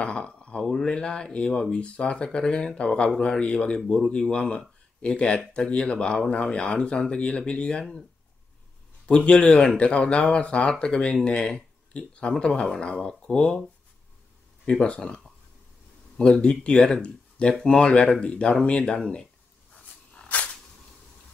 හවුල් වෙලා ඒවා විශ්වාස කරගෙන තව කවුරු හරි ඒ වගේ බොරු කිව්වම ඒක ඇත්ත කියලා භාවනාවේ ආනිසංස කියලා පිළිගන්න. පුජ්‍යලයන්ට කවදාවත් සාර්ථක වෙන්නේ සමත භාවනාවක් හෝ විපස්සනාවක්. මොකද දිට්ටි වැරදි, දැක්මවල වැරදි, ධර්මයේ දන්නේ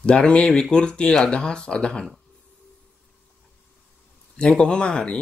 ධර්මයේ විකෘති අදහස් අදහනවා. දැන් කොහොම හරි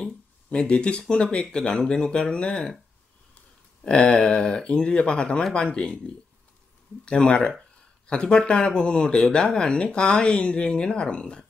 මේ දෙතිස් කුණප එක්ක ගනුදෙනු කරන ඉන්ද්‍රිය පහ තමයි පංච ඉන්ද්‍රිය. දැන් අර සතිපට්ඨාන පුහුණුවට යොදාගන්නේ කාය ඉන්ද්‍රියෙන් එන අරමුණයි.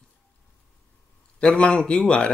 ඒකට මම කිව්වා අර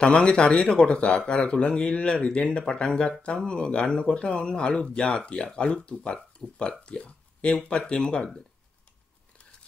තමන්ගේ ශරීර කොටසක් අර තුලංගිල්ල රිදෙන්න පටන් ගත්තම් ගන්නකොට ඔන්න අලුත් જાතියක් අලුත් උප්පත්තිය. ඒ උප්පත්තිය මොකක්ද?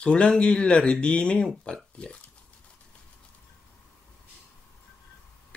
සුලංගිල්ල රිදීමේ උප්පත්තියයි.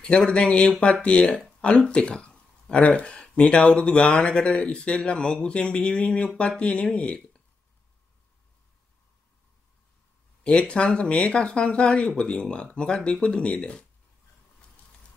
එතකොට දැන් ඒ උප්පත්තිය අලුත් එකක්. අර මීට අවුරුදු ගානකට ඉස්සෙල්ලා මොගුසෙන් බිහිවීමේ උප්පත්තිය නෙමෙයි ඒක. ඒත් සංස මේක සංසාරී උපදීමක්. මොකක්ද ඉපදුනේ දැන්?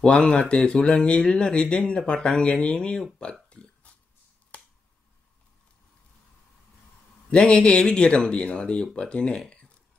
වම් අතේ සුළඟිල්ල රිදෙන්න පටන් ගැනීමේ උප්පත්තිය. දැන් ඒක ඒ විදිහටම දිනනවා දී උප්පත්ති නෑ.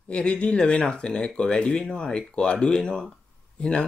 ඒ රිදිල්ල වෙනස් වෙන එක්ක වැඩි වෙනවා එක්ක අඩු වෙනවා. එහෙනම්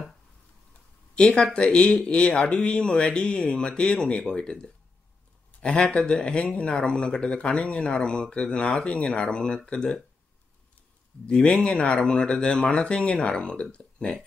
ඒකත් ඒ ඒ අඩුවීම වැඩිවීම තේරුනේ කොහෙටද? ඇහැටද ඇහෙන් එන අරමුණකටද කනෙන් එන අරමුණකටද නාසයෙන් එන අරමුණකටද දිවෙන් එන අරමුණටද මනසෙන් එන අරමුණටද නෑ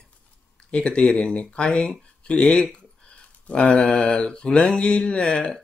ඒක තේරෙන්නේ කයෙන් ඒ සුලංගිල්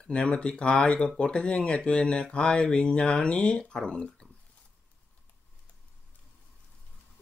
නැමැති කායික කොටසෙන් ඇති වෙන කාය විඥානී අරමුණකට.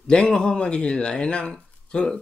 දැන් ඔහොම ගිහිල්ලා එහෙනම්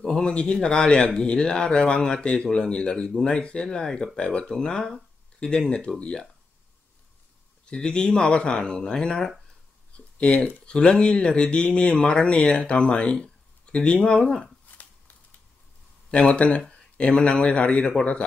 ඔහොම ගිහිල්ලා කාලයක් ගිහිල්ලා රවන් අතේ සුලංගිල්ල රිදුණා ඉස්සෙල්ලා ඒක පැවතුණා සිදෙන්නේ නැතුව ගියා. සිදීම අවසන් වුණා. එහෙනම් ඒ සුලංගිල්ල රිදීමේ මරණය තමයි රිදීම අවසන්. දැන් ඔතන එහෙමනම් ওই ශරීර කොටසක්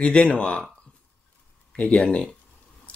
රිදෙනවා. ඒ කියන්නේ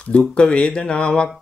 දුක් වේදනාවක්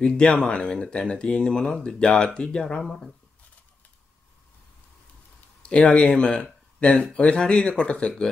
විද්‍යාමාන වෙන තැන තියෙන්නේ මොනවද? ජාති ජරා මරණ. ඒ වගේම දැන් ওই ශරීර කොටසක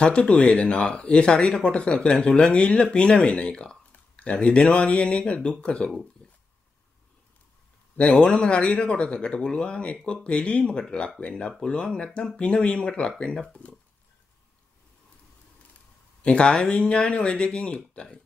සතුටු වේදනා ඒ ශරීර කොටස දැන් සුළඟිල්ල පිනවෙන එක. දැන් රිදෙනවා කියන එක දුක්ඛ ස්වરૂපය. දැන් ඕනම ශරීර කොටසකට පුළුවන් එක්ක පිළීමකට ලක් වෙන්නත් පුළුවන් නැත්නම් පිනවීමකට ලක් වෙන්නත් පුළුවන්. මේ කාය විඥානය ওই දෙකෙන් යුක්තයි.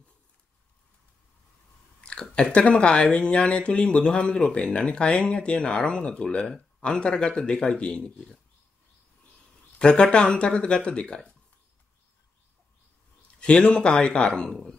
ඇත්තටම කාය විඥානය තුලින් බුදුහාමුදුරුවෝ පෙන්නන්නේ කයෙන් ඇති වෙන අරමුණ තුල අන්තර්ගත දෙකයි තියෙන්නේ කියලා. ප්‍රකට අන්තර්ගත දෙකයි. සියලුම කායික අරමුණු වල.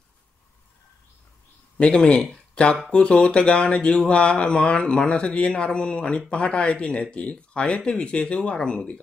මේක මේ චක්කු සෝත ගාන જીවහා මනස කියන අරමුණු අනිත් පහට ආйти නැති කයට විශේෂ වූ අරමුණු දෙක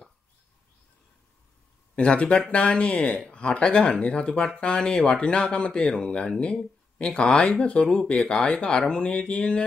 මේ සතිපට්ඨානයේ හටගන්නේ සතිපට්ඨානයේ වටිනාකම තේරුම් ගන්නේ මේ කායික ස්වરૂපයේ කායික අරමුණේ තියෙන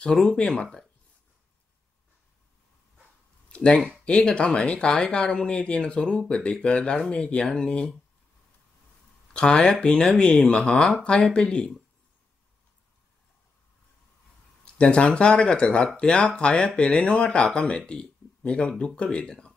ස්වરૂපය මතයි. දැන් ඒක තමයි කායික අරමුණේ තියෙන ස්වરૂප දෙක ධර්මයේ කියන්නේ කාය පිනවීම හා කය පෙළීම. දැන් සංසාරගත සත්‍යය කය පෙළෙනවට අකමැති. මේක දුක් වේදනාව.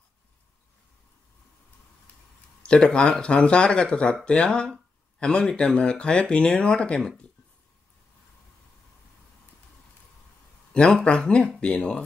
ඒකට සංසාරගත සත්‍යය හැම විටම කය පිනවනවට කැමති. නම් ප්‍රශ්නයක් තියෙනවා.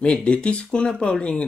මේ දෙතිස් ගුණ පවලින්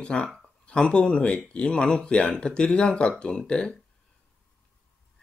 සම්පූර්ණ වෙච්ච මිනිස්යන්ට තිරිසන් සත්තුන්ට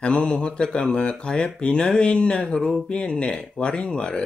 හැම මොහොතකම කය පිනවෙන්න ස්වરૂපයෙන් නෑ. වරින් වර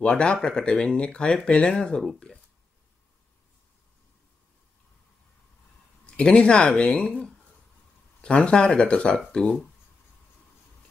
වඩා ප්‍රකට වෙන්නේ කය පෙළෙන ස්වરૂපය. ඒක නිසාවෙන් සංසාරගත සත්තු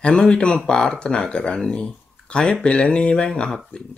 හැම විටම ප්‍රාර්ථනා කරන්නේ කය පෙළෙනේවෙන් අහක් වෙන්න.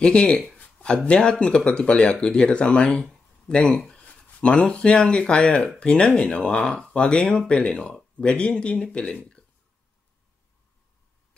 ඒකේ අධ්‍යාත්මික ප්‍රතිඵලයක් විදිහට තමයි දැන් මිනිස්යාගේ කය පින වෙනවා වගේම පෙළෙනවා. වැඩියෙන් තියෙන්නේ පෙළෙන එක.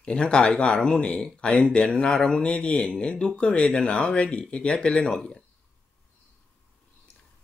එහෙනම් කායික අරමුණේ කයෙන් දැනෙන අරමුණේ තියෙන්නේ දුක් වේදනාව වැඩි. ඒ කියයි පෙළෙනවා කියන්නේ.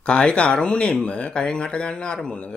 කායික අරමුණෙන්ම කයෙන් හට ගන්න අරමුණක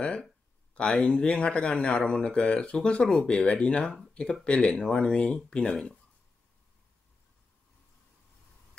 කාය ඉන්ද්‍රියෙන් හට ගන්න අරමුණක සුඛ ස්වરૂපේ වැඩි නම් ඒක පෙළෙනවා නෙවෙයි පින වෙනවා.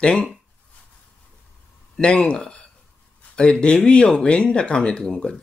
දැන් දැන් ඒ දෙවියෝ වෙන්න කැමති මොකද?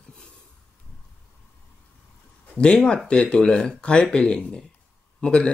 දේවත්වයේ තුල කය පෙලෙන්නේ. මොකද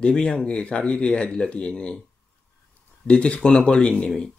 දෙවියන්ගේ ශරීරය හැදිලා තියෙන්නේ දෙතිස් කුණ පොලින් නෙමෙයි.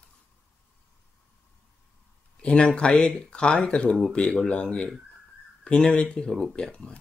එහෙනම් කයේ කායික ස්වરૂපය ඒගොල්ලන්ගේ පින වෙච්ච ස්වરૂපයක්මයි.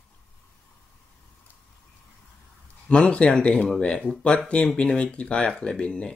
මනුස්සයන්ට එහෙම බෑ. උප්පත්තියෙන් පින වෙච්ච කායක් ලැබෙන්නේ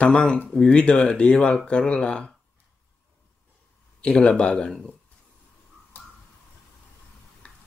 තමන් විවිධ දේවල් කරලා ඒක ලබා ගන්නවා.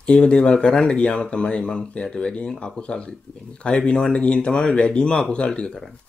ඒව දේවල් කරන්න ගියාම තමයි මනුස්සයාට වැඩියෙන් අකුසල් සිද්ධ වෙන්නේ. කය පිනවන්න ගිහින් තමයි වැඩිම අකුසල් ටික කරන්නේ.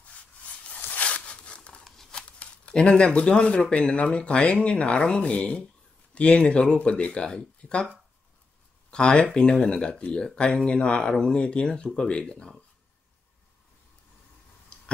එහෙනම් දැන් බුදුහාමුදුරුවෝ පෙන්නනවා මේ කයෙන් එන අරමුණේ තියෙන ස්වરૂප දෙකයි. එකක් කාය පිනවන ගතිය. කයෙන් එන අරමුණේ තියෙන සුඛ වේදනාව.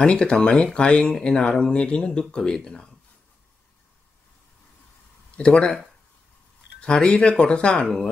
අනික තමයි කයෙන් එන අරමුණේ තියෙන දුක් වේදනාව. එතකොට ශරීර කොටස අනුව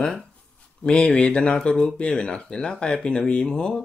මේ වේදනා ස්වરૂපය වෙනස් වෙලා කය පිනවීම හෝ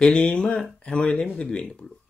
පෙලීම හැම වෙලෙම සිදු වෙන්න පුළුවන්.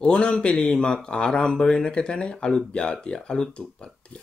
ඕනම් පෙලීමක් ආරම්භ වෙන තැන අලුත් જાතිය, අලුත් උප්පත්තිය.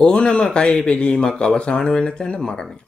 ඕනම කයේ පෙලීමක් අවසාන වෙන තැන මරණය.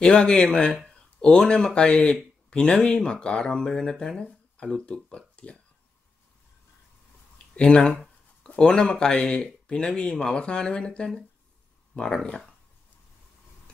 ඒ වගේම ඕනම කයේ පිනවීමක් ආරම්භ වෙන තැන අලුත් උප්පත්තිය. එහෙනම් ඕනම කයේ පිනවීම අවසාන වෙන තැන මරණයක්.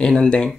එහෙනම් දැන්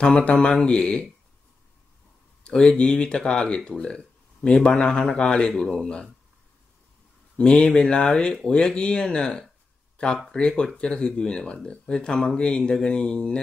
තම තමන්ගේ ඔය ජීවිත කාලය තුල මේ බණ අහන කාලය තුල වුණා මේ වෙලාවේ ඔය කියන චක්‍රය කොච්චර සිදු වෙනවද? ඔය තමන්ගේ ඉඳගෙන ඉන්න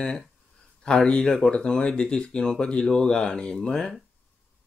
ශරීර කොටසමයි දෙතිස් කිනෝප කිලෝ ගානෙම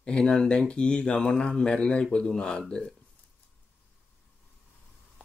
එහෙනම් දැන් කී ගමනක් මැරිලා ඉපදුනාද?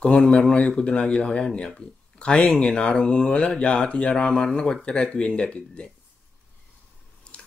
කොහොමද මරණය ඉපදුනා කියලා හොයන්නේ අපි. කයෙන් එන අරමුණු වල ජාති ජරා මරණ කොච්චර ඇති වෙන්න ඇතිද දැන්?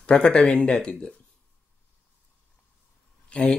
ප්‍රකට වෙන්න ඇතිද? ඇයි?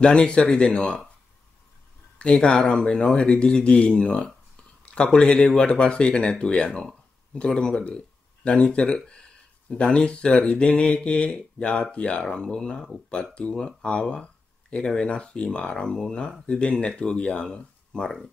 දනිස්සරි දෙනවා. ඒක ආරම්භ වෙනවා රිදි රිදි ඉන්නවා. කකුල හෙලෙව්වට පස්සේ ඒක නැතුව යනවා. එතකොට මොකද වෙන්නේ? දනිස්සර දනිස්ස රිදෙන එකේ ಜಾති ආරම්භ වුණා, උප්පත්ති වුණා, ආවා. ඒක වෙනස් වීම ආරම්භ වුණා. රිදෙන්නේ නැතුව ගියාම මරණය.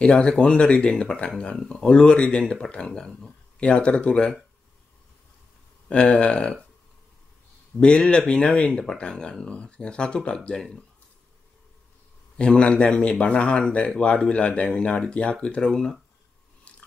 ඊට පස්සේ කොන්ද රිදෙන්න පටන් ගන්නවා. ඔළුව රිදෙන්න පටන් ගන්නවා. ඒ අතරතුර බෙල්ල පිනවෙන්න පටන් ගන්නවා. සතුටක් දැනෙනවා. එහෙමනම් දැන් මේ බණ අහන්න වාඩි වෙලා දැන් විනාඩි 30ක් විතර වුණා.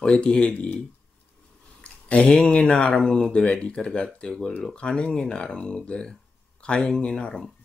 ඔය 30ේදී ඇහෙන් එන අරමුණුද වැඩි කරගත්තේ ඔයගොල්ලෝ? කනෙන් එන අරමුණුද? කයෙන් එන අරමුණු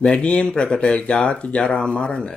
වැඩියෙන් ප්‍රකට ජාති ජරා මරණ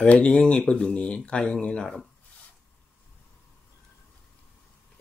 වැඩියෙන් ඉපදුනේ කයෙන් එන අරමුණු.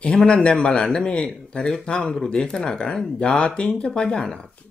එහෙමනම් දැන් බලන්න මේ තරියුත් හාමුදුරු දේශනා කරන්නේ ජාතිංච පජානාති.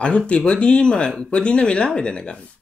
අලුත් ඉපදීම උපදින වෙලාවෙ දැනගන්න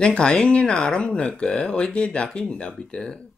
දැන් කයෙන් එන අරමුණක ওই දේ දකින්න අපිට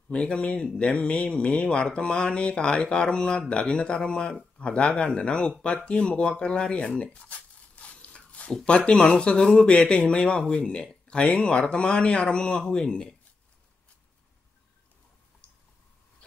මේක මේ දැන් මේ මේ වර්තමානයේ කායික අරමුණක් දකින්න තරම හදා ගන්න නම් උප්පත්තිය මොකක් කරලා හරියන්නේ නැහැ. උප්පත්ති මනුස්ස ස්වරූපයට එහෙම ඒවා අහුවෙන්නේ නැහැ. කයෙන් වර්තමානයේ අරමුණු අහුවෙන්නේ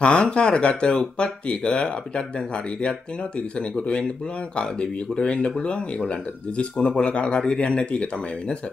සංසාරගත උප්පත්තියක අපිටත් දැන් ශරීරයක් තියෙනවා තිරිසනෙකුට වෙන්න පුළුවන් දෙවියෙකුට වෙන්න පුළුවන් ඒගොල්ලන්ට දිදිස් කුණ පොළ ශරීරයක් නැති එක තමයි වෙනස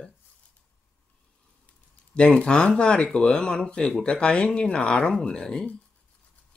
දැන් සාංශාරිකව මිනිස්සෙකුට කයෙන් එන අරමුණයි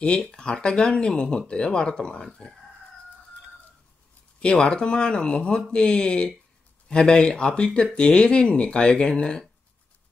ඒ හටගන්නේ මොහොතය වර්තමානය. ඒ වර්තමාන මොහොතේ හැබැයි අපිට තේරෙන්නේ කය ගැන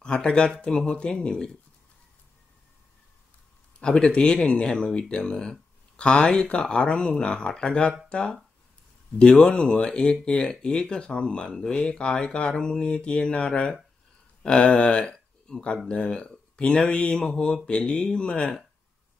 හටගත්තේ මොහොතෙන් නෙවෙයි. අපිට තේරෙන්නේ හැම විටම කායික අරමුණ හටගත්තා දෙවනුව ඒක ඒක සම්බන්ධ ඒ කායික අරමුණේ තියෙන අර මොකද්ද පිනවීම හෝ පෙලීම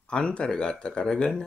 අන්තර්ගත කරගෙන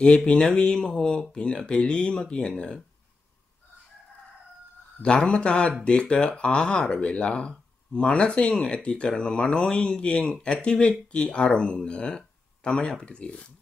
ඒ පිනවීම හෝ පෙලීම කියන ධර්මතා දෙක ආහාර වෙලා මනසෙන් ඇති කරන මනෝඉන්ද්‍රියෙන් ඇති වෙච්චි අරමුණ තමයි අපිට තියෙන්නේ.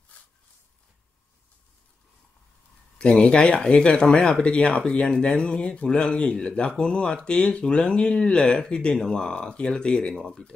දැන් ඒකයි ඒක තමයි අපිට කිය අපි කියන්නේ දැන් මේ සුලංගිල්ල දකුණු අතේ සුලංගිල්ල රිදෙනවා කියලා තේරෙනවා අපිට.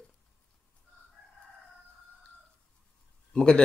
මොකද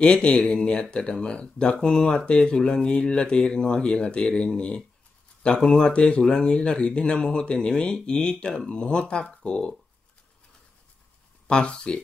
ඒ තේරෙන්නේ ඇත්තටම දකුණු අතේ සුලංගිල්ල තේරෙනවා කියලා තේරෙන්නේ දකුණු අතේ සුලංගිල්ල රිදෙන මොහොතේ නෙමෙයි ඊට මොහොතක් හෝ පස්සේ.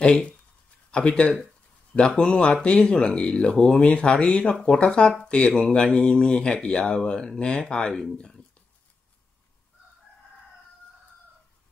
එයි අපිට දකුණු අතේ සුළඟිල්ල හෝ මේ ශරීර කොටසක් තේරුම් ගැනීමේ හැකියාව නෑ කාය විඤ්ඤාණයට.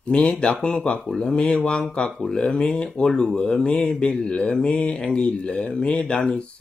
මේ දකුණු කකුල, මේ වම් කකුල, මේ ඔළුව, මේ බෙල්ල, මේ ඇඟිල්ල, මේ දනිස්ස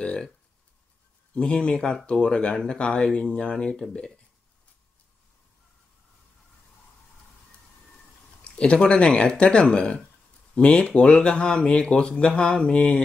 මෙහෙම එකක් තෝරගන්න කාය විඤ්ඤාණයට බෑ. එතකොට දැන් ඇත්තටම මේ පොල් ගහ මේ කොස් ගහ මේ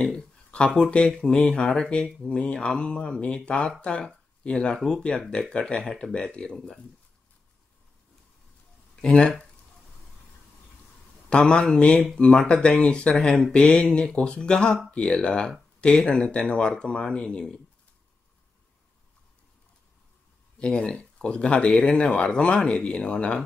කපුටෙක් මේ හරකෙක් මේ අම්මා මේ තාත්තා කියලා රූපයක් දැක්කට ඇහැට බෑ තේරුම් ගන්න. එන Taman මේ මට දැන් ඉස්සරහෙන් පේන්නේ කොස් ගහක් කියලා තේරෙන තැන වර්තමානයේ නෙවෙයි. ඒ කියන්නේ කොස් ගහ තේරෙන වර්තමානයේ තියෙනවා නම්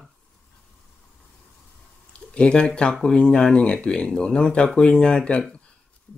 ඒක චක්කු විඥාණයෙන් ඇති වෙන්න ඕන. නම චක්කු විඥාණයට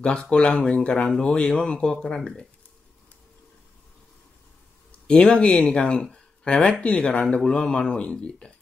ගස් කොළන් වෙන් කරන්න හෝ ඒව මොකක් කරන්න බෑ. ඒ වගේ නිකන් රැවැට්ටිලි කරන්න පුළුවන් මනෝ ඉන්ද්‍රියටයි.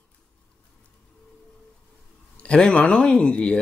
හැබැයි මනෝ ඉන්ද්‍රිය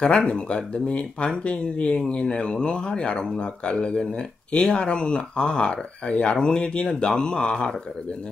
කරන්නේ මොකද්ද මේ පංච ඉන්ද්‍රියෙන් එන මොනවා හරි අරමුණක් අල්ලගෙන ඒ අරමුණ ආහාර ඒ අරමුණේ තියෙන ධම්ම ආහාර කරගෙන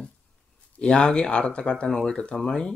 එයාගේ අර්ථකථන වලට තමයි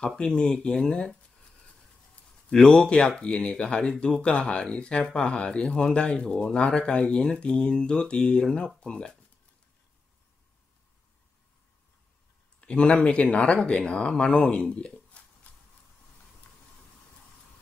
අපි මේ කියන ලෝකයක් කියන එක හරි දුක හරි සැප හරි හොඳයි හෝ නරකයි කියන තීන්දුව තීරණ ඔක්කොම ගන්න. එහෙමනම් මේකේ නරක කෙනා මනෝ ඉන්දියයි.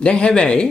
දැන් හැබැයි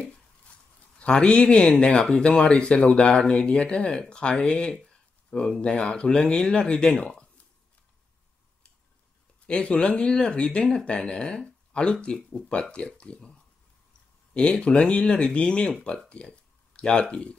ශරීරයෙන් දැන් අපි හිතමු අර ඉස්සෙල්ලා උදාහරණ විදියට කයේ දැන් සුළඟිල්ල රිදෙනවා. ඒ සුළඟිල්ල රිදෙන තැන අලුත් උප්පත්තියක් තියෙනවා. ඒ සුළඟිල්ල රිදීමේ උප්පත්තියයි ජාතියේ.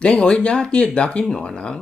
දැන් ওই ජාතිය දකින්නවා නම්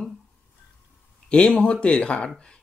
ඒ මොහොතේ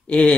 ඒ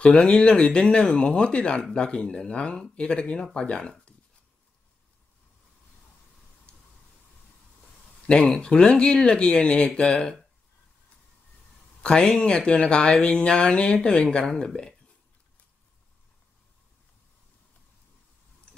සුළඟිල්ල රිදෙන්න මොහොතේ දකින්න නම් ඒකට කියනවා පජානති. දැන් සුළඟිල්ල කියන එක කයෙන් ඇතිවන කාය විඥාණයට වෙන් කරන්න බෑ.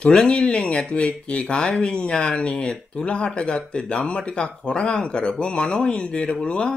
තුලඟිල්ලෙන් ඇති වෙච්ච කාය විඥානයේ තුල හටගත්තේ ධම්ම ටිකක් හොරගම් කරපුව මනෝ ඉන්ද්‍රියට පුළුවන්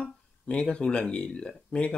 මේක සුලඟිල්ල මේක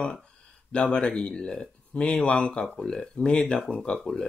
දබරගිල්ල මේ වම් කකුල මේ දකුණු කකුල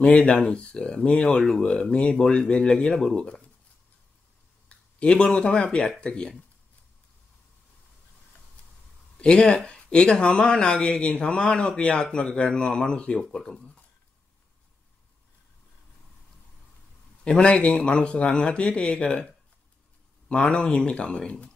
මේ දනිස්ස මේ ඔළුව මේ බොල් වෙල්ල කියලා බොරුව කරන්නේ. ඒ බොරුව තමයි අපි ඇත්ත කියන්නේ. ඒක ඒක සමානාගයකින් සමානව ක්‍රියාත්මක කරනවා මිනිස්සු ඔක්කොටම. එහෙමනම් ඉතින් මනුස්ස සංහතියට ඒක මානව හිමිකම වෙනවා.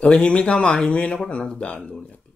ඔය හිමිකම අහිමි වෙනකොට නඩු දාන්න ඕනේ අපි.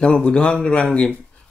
තම බුදුහාමුදුරන්ගේ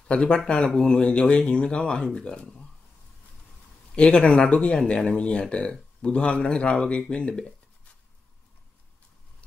සතිපට්ඨාන පුහුණුවේදී ඔය හිමිකම අහිමි කරනවා. ඒකට නඩු කියන්නේ යන මිනිහට බුදුහාමුදුරන්ගේ ශ්‍රාවකෙක් වෙන්න බෑ.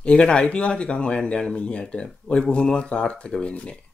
ඒකට අයිතිවාසිකම් හොයන්න යන මිනිහට ওই පුහුණුව සාර්ථක වෙන්නේ නැහැ.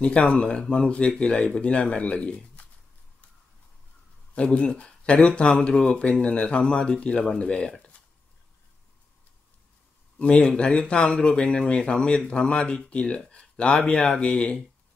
නිකම්ම මිනිස්සෙක් කියලා ඉපදිනා මැරලා ගියේ. ඒ බුදු සරියුත් හාමුදුරුවෝ පෙන්නන සම්මාදිට්ඨිය ලබන්න බෑ යාට. මේ සරියුත් හාමුදුරුවෝ පෙන්නන මේ සම්මාදිට්ඨිය ලාභියාගේ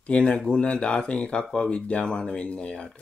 තියෙන ಗುಣ 16 එකක්ව විද්‍යාමාන වෙන්නේ යාට.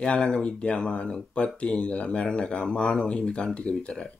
එයා ළඟ විද්‍යාමාන උප්පත්තියේ ඉඳලා මරණකම් මානව හිමිකම් ටික විතරයි.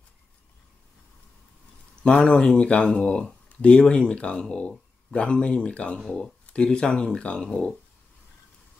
මානව හිමිකම් හෝ දේව හිමිකම් හෝ බ්‍රහ්ම හිමිකම් හෝ තිරිසන් හිමිකම් හෝ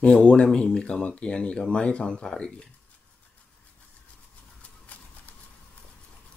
මේ ඕනෑම හිමිකමක් කියන්නේ එකමයි සංසාරේ කියන්නේ.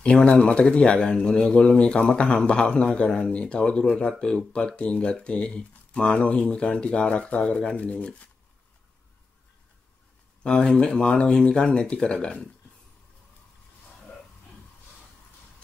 එහෙමනම් මතක තියාගන්න ඕනේ ඔයගොල්ලෝ මේ කමටහන් භාවනා කරන්නේ තවදුරටත් ඔය උප්පත්තියෙන් ගත්තේ මානව හිමිකම් ටික ආරක්ෂා කරගන්න නෙමෙයි. මානව හිමිකම් නැති කරගන්න.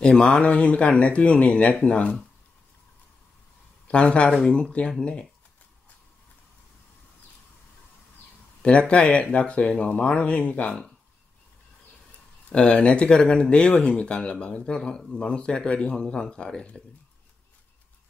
ඒ මානව හිමිකම් නැති වුණේ නැත්නම් සංසාර විමුක්තියක් නැහැ. පෙරක් අය දක්ෂ වෙනවා මානව හිමිකම් නැති කරගෙන දේව හිමිකම් ලබන. ඒතකොට මනුස්සයට වැඩිය හොඳ සංසාරයක් ලැබෙනවා.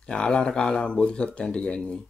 දැන් ආලාර කාලාම බෝධිසත්වයන්ට කියන්නේ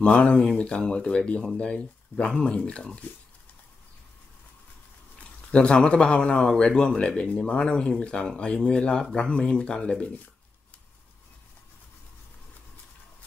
මානව හිමිකම් වලට වැඩිය හොඳයි බ්‍රහ්ම හිමිකම් කියලා. ඒතර සමත භාවනාවක් වැඩුවම ලැබෙන්නේ මානව හිමිකම් අහිමි වෙලා බ්‍රහ්ම හිමිකම් ලැබෙන එක.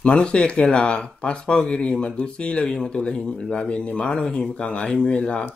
මිනිසෙක් කියලා පස්පව කිරීම දුස්සීල වීම තුළ ලැබෙන්නේ මානව හිමිකම් අහිමි වෙලා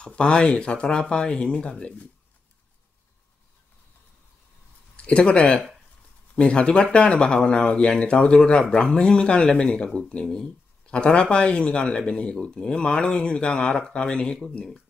අපායේ සතර අපායේ හිමිකම් ලැබී. එතකොට මේ සතිපට්ඨාන භාවනාව කියන්නේ තවදුරටත් බ්‍රහ්ම හිමිකම් ලැබෙන එකකුත් නෙමෙයි. සතර අපායේ හිමිකම් ලැබෙන එකකුත් නෙමෙයි. මානව හිමිකම් ආරක්ෂා වෙන එකකුත් නෙමෙයි.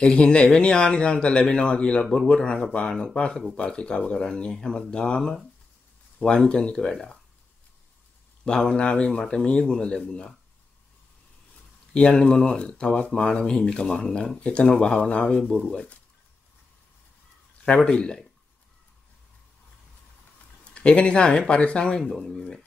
ඒකින්ද එවැනි ආනිසංස ලැබෙනවා කියලා බොරුවට රඟපාන උපාසක උපාසිකාව කරන්නේ හැමදාම වංචනික වැඩක්. භාවනාවෙන් මට මේ ಗುಣ ලැබුණා. කියන්නේ මොනවද? තවත් මානව හිමිකම අහන්නම්. එතන භාවනාවේ බොරුවයි. රැවටිල්ලයි. ඒක නිසා මේ පරිස්සම් වෙන්න ඕනේ මේ.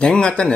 දැන් අතන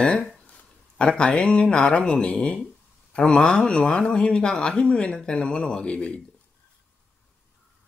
අර කයෙන් එන අරමුණේ අර මානව හිමිකම් අහිමි වෙන තැන මොන වගේ වෙයිද?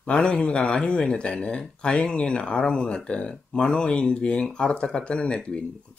මානව හිමිකම් අහිමි වෙන තැන කයෙන් එන අරමුණට මනෝ ඉන්ද්‍රියෙන් අර්ථකතන නැති වෙන්නේ.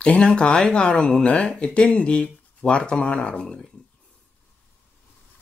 එහෙනම් කායික අරමුණ එතෙන්දී වර්තමාන අරමුණ වෙන්නේ.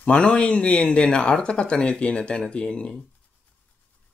මනෝ ඉන්ද්‍රියෙන් දෙන අර්ථකතනයේ තියෙන තැන තියෙන්නේ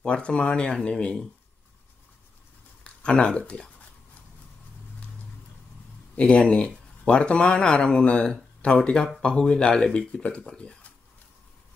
වර්තමානයක් නෙවෙයි අනාගතයක්. ඒ කියන්නේ වර්තමාන අරමුණ තව ටිකක් පහුවෙලා ලැබිච්ච ප්‍රතිඵලය.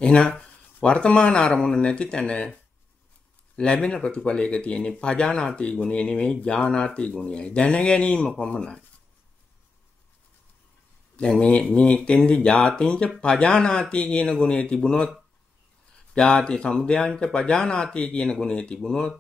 එහෙනම් වර්තමාන අරමුණ නැති තැන ලැබෙන ප්‍රතිඵලයක තියෙන පජානාති ගුණය නෙමෙයි ඥානාති ගුණයයි. දැන ගැනීම පමණයි. දැන් මේ මේ තෙන්දි ජාතිංච පජානාති කියන ගුණය තිබුණොත් ජාති සමුදයංච පජානාති කියන ගුණය තිබුණොත්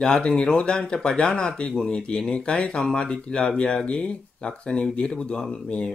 ජාති නිරෝධංච පජානාති ගුණය තියෙන එකයි සම්මාදිට්ඨිලාභියාගේ ලක්ෂණ විදිහට බුදුහාම මේ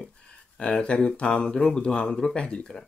සරියුත් හාමුදුරුවෝ බුදුහාමුදුරුවෝ පැහැදිලි කරා.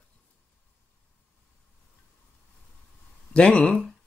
දැන්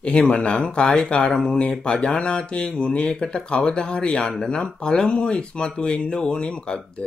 එහෙමනම් කායික ආරමුණේ පජානාති ගුණයකට කවදා හරි යන්න නම් පළමුව ඉස්මතු වෙන්න ඕනේ මොකද්ද?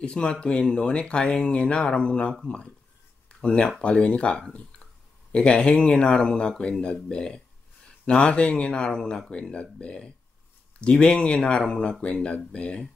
ඉස්මතු වෙන්න ඕනේ කයෙන් එන අරමුණක්මයි. ඔන්න පළවෙනි කාරණේ. ඒක ඇහෙන් එන අරමුණක් වෙන්නත් බෑ. නාසයෙන් එන අරමුණක් වෙන්නත් බෑ. දිවෙන් එන අරමුණක් වෙන්නත් බෑ.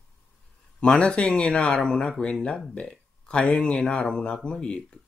මනසෙන් එන අරමුණක් වෙන්නත් බෑ. කයෙන් එන අරමුණක්ම විය යුතුයි.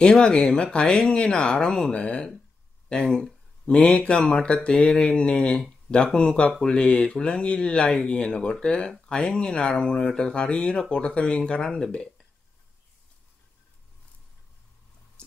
ඒ වගේම කයෙන් එන අරමුණ දැන් මේක මට තේරෙන්නේ දකුණු කකුලේ සුළඟිල්ලයි කියනකොට කයෙන් එන අරමුණකට ශරීර කොටස වෙන් කරන්න බෑ.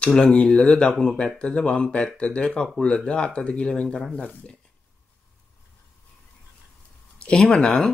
සුළඟිල්ලද දකුණු පැත්තද වම් පැත්තද කකුලද අතද කියලා වෙන් කරන්නත් බෑ. එහෙමනම්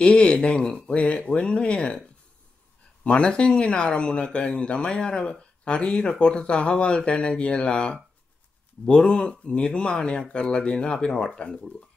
ඒ දැන් ඔය වෙන ඔය මනසෙන් එන අරමුණකින් තමයි අර ශරීර කොටස අහවල් තැන කියලා බොරු නිර්මාණයක් කරලා දෙන්න අපි රවට්ටන්න පුළුවන්.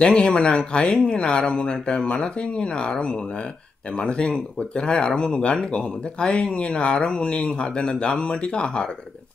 දැන් එහෙමනම් කයෙන් එන අරමුණට මනසෙන් එන අරමුණ දැන් මනසෙන් කොච්චර හරි අරමුණු ගන්නෙ කොහොමද? කයෙන් එන අරමුණෙන් හදන ධම්ම ටික ආහාර කරගෙන.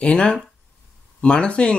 එහෙනම් මනසෙන්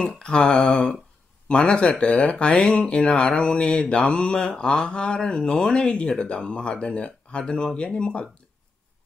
මනසට කයෙන් එන අරමුණේ ධම්ම ආහාර නොවන විදිහට ධම්ම හදන හදනවා කියන්නේ මොකක්ද?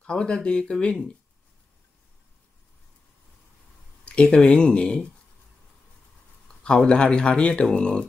කවදද ඒක වෙන්නේ? ඒක වෙන්නේ කවදා හරි හරියට වුණොත්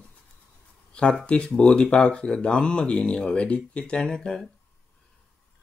සත්‍තිස් බෝධිපාක්ෂික ධම්ම කියන ඒවා වැඩිච්ච තැනක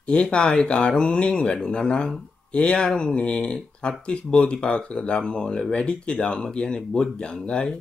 ඒකායක අරමුණෙන් වැඩුණා නම් ඒ අරමුණේ සත්‍තිස් බෝධිපාක්ෂික ධම්ම වල වැඩිච්ච ධම්ම කියන්නේ බොජ්ජංගයි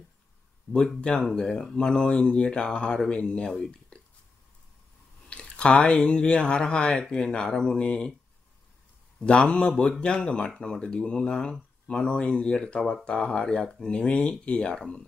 බොජ්ජංග මනෝ ඉන්ද්‍රියට ආහාර වෙන්නේ නැහැ ඔය විදිහට. කාය ඉන්ද්‍රිය හරහා ඇති වෙන අරමුණේ ධම්ම බොජ්ජංග මට්ටමට දිනුනා මනෝ ඉන්ද්‍රියට තවත් ආහාරයක් නෙමෙයි ඒ අරමුණ.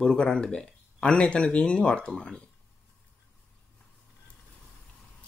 බොරු කරන්න බෑ. අන්න එතන තියෙන්නේ වර්තමානයේ.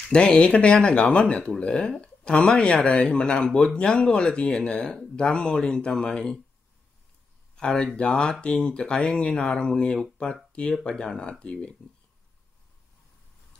දැන් ඒකට යන ගමන තුල තමයි අර එහෙමනම් බොජ්ජංග වල තියෙන ධම්ම වලින් තමයි අර ජාතිංච කයෙන් එන අරමුණේ උප්පත්තිය පජානාති වෙන්නේ.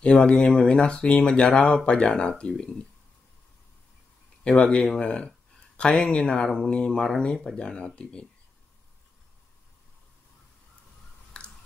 ඒ වගේම වෙනස් වීම ජරාව පජානාති වෙන්නේ. ඒ වගේම කයෙන් එන අරමුණේ මරණය පජානාති වෙන්නේ.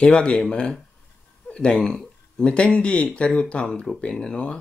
ඒ වගේම දැන් මෙතෙන්දී චරියුත් හාමුදුරුවෝ පෙන්නනවා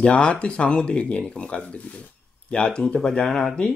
ಜಾති සමුදය කියන එක මොකක්ද කියලා. ජාතිංච පජානාති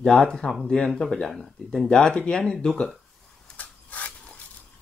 ජාති සමුදයන්ත පජානාති. දැන් ජාති කියන්නේ දුක.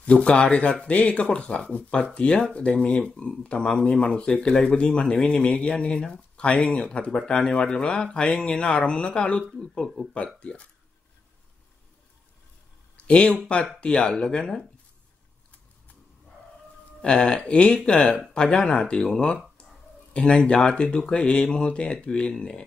දුක්ඛාරය සත්‍යයේ එක කොටසක්. උප්පත්තිය දැන් මේ තමන් මේ මිනිස්සෙක් කියලා ඉපදීම නෙවෙයි මේ කියන්නේ නේද? කයෙන් සතිපට්ඨානේ වඩලා කයෙන් එන අරමුණක අලුත් උප්පත්තිය. ඒ උප්පත්තිය අල්ලගෙන ඒක පජානාති වුණොත් එහෙනම් ජාති දුක ඒ මොහොතේ ඇති වෙන්නේ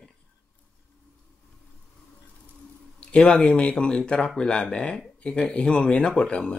ඒ වගේ මේක විතරක් වෙලා බෑ. ඒක එහෙම වෙනකොටම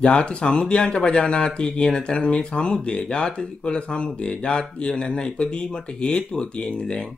ජාති සමුදයංච පජානාති කියන තැන මේ සමුදය, ජාති වල සමුදය, ජාතිය නැත්නම් ඉපදීමට හේතුව තියෙන්නේ දැන්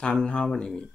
තණ්හාව නෙවෙයි.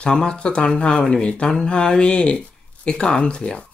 සමස්ත තණ්හාව නෙවෙයි. තණ්හාවේ එක අංශයක්.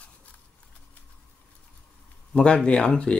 මොකක්ද ඒ අංශය?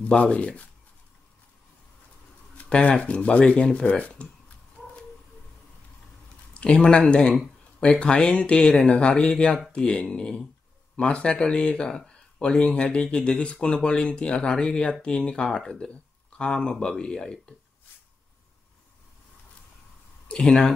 භවය. පැවැත්ම. භවය කියන්නේ පැවැත්ම. එහෙමනම් දැන් ඔය කයෙන් තේරෙන ශරීරයක් තියෙන්නේ මස් ඇටලේ වලින් හැදිච්ච දෙතිස් කුණ වලින් තියෙන ශරීරයක් තියෙන්නේ කාටද? කාම භවයේ අයට. එහෙනම්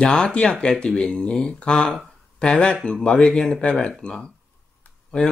જાතියක් ඇති වෙන්නේ කා පැවැත්ම භවය කියන්නේ පැවැත්ම. ඔය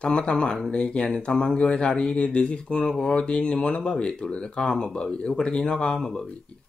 තම තමන් ඒ කියන්නේ තමන්ගේ ඔය ශාරීරියේ දෙසිස් කුණ පවතින්නේ මොන භවය තුලද? කාම භවය. ඒකට කියනවා කාම භවය කියලා.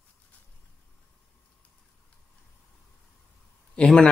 එහෙමනම්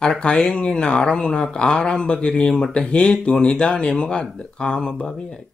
අර කයෙන් එන අරමුණක් ආරම්භ කිරීමට හේතුව නිදානේ මොකද්ද? කාම භවයයි.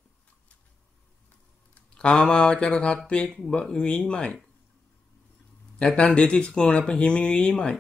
කාමාවචර සත්වයේ වීමයි. නැත්නම් දෙතිස් කුණප හිමි වීමයි.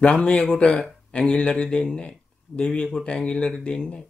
බ්‍රහ්මයෙකුට ඇඟිල්ල රිදෙන්නේ නැහැ. දෙවියෙකුට ඇඟිල්ල රිදෙන්නේ නැහැ.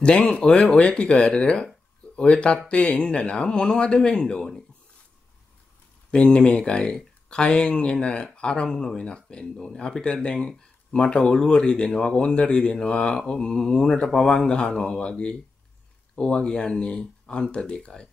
දැන් ඔය ඔය ටිකට ඔය தත්ත්වයේ ඉන්න නම් මොනවද වෙන්න ඕනේ? වෙන්නේ මේකයි. කයෙන් එන අරමුණ වෙනස් වෙන්න ඕනේ. අපිට දැන් මට ඔළුව රිදෙනවා, කොන්ද රිදෙනවා, මූණට පවන් ගහනවා වගේ. ඕවා කියන්නේ අන්ත දෙකයි.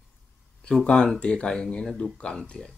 සුඛාන්තයේ කයෙන් එන දුක්ඛාන්තයයි.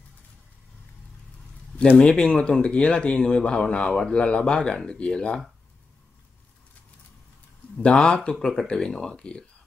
දැන් මේ පින්වතුන්ට කියලා තියෙන මේ භාවනාව වඩලා ලබා ගන්න කියලා ධාතු ප්‍රකට වෙනවා කියලා.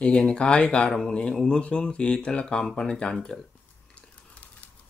ඒ කියන්නේ කායික අරමුණේ උණුසුම් සීතල කම්පන චංචල.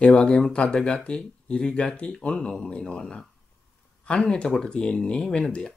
ඒ වගේම තද ගති, ඉරි ගති ඔන්නෝම වෙනවනම් අන්න එතකොට තියෙන්නේ වෙන දෙයක්.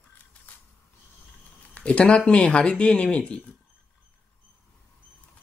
එතනත් මේ හරි දේ නෙමෙයි තියෙන්නේ.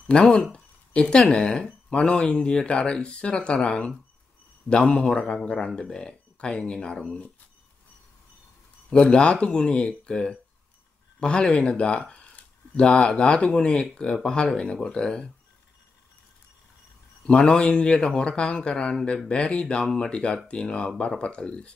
නමුත් එතන මනෝ ඉන්ද්‍රියට අර ඉස්සර තරම් ධම්ම හොරකම් කරන්න බෑ. කයෙන් එන අරමුණේ. ඒක ධාතු ගුණයක පහළ වෙන ධාතු ගුණයක පහළ වෙනකොට මනෝ ඉන්ද්‍රියට හොරකම් කරන්න බැරි ධම්ම ටිකක් තියෙනවා බරපතල ලෙස.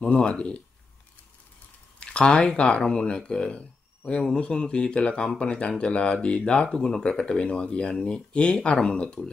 මොනවද? කායික අරමුණක ඔය උණුසුම් සීතල කම්පන චංචල ආදී ධාතු ගුණ ප්‍රකට වෙනවා කියන්නේ ඒ අරමුණ තුල.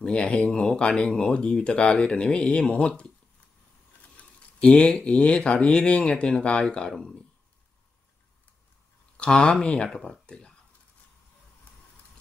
මේ ඇහෙන් හෝ කනෙන් හෝ ජීවිත කාලයට නෙවෙයි ඒ මොහොතේ. ඒ ඒ ශරීරයෙන් ඇතිවෙන කායික අරමුණේ. කාමයේ යටපත් වෙලා.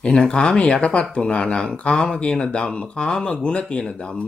එහෙනම් කාමයේ යටපත් වුණා නම් කාම කියන ධම්ම, කාම ගුණ කියන ධම්ම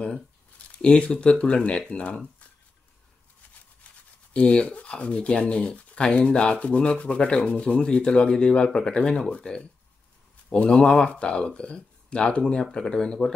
ඒ සුත්‍ර තුල නැත්නම් ඒ මේ කියන්නේ කයෙන් ධාතු ගුණ ප්‍රකට උණුසුම් සීතල වගේ දේවල් ප්‍රකට වෙනකොට ඕනම අවස්ථාවක ධාතු ගුණයක් ප්‍රකට වෙනකොට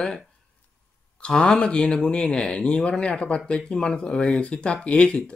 කාම කියන ගුණේ නෑ නීවරණ යටපත් වෙච්ච මනස සිතක් ඒ සිත.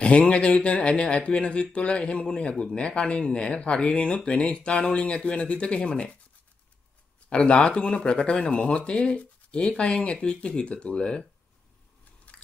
එහෙන් ඇති වෙන සිත් වල එහෙම ගුණයක්වත් නෑ කනින් නෑ ශරීරිනුත් වෙන ස්ථාන වලින් ඇති වෙන සිතක එහෙම නෑ. අර ධාතු ගුණ ප්‍රකට වෙන මොහොතේ ඒ කයෙන් ඇතිවෙච්ච සිත තුල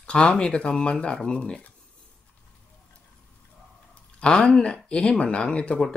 කාමයට සම්බන්ධ අරමුණු නෑ. ආන්න එහෙමනම් එතකොට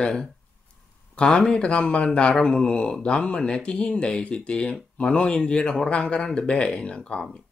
කාමයට සම්බන්ධ අරමුණු ධම්ම නැති හින්දා ඒ සිතේ මනෝ ඉන්ද්‍රියට හොරකම් කරන්න බෑ එහෙනම් කාමී.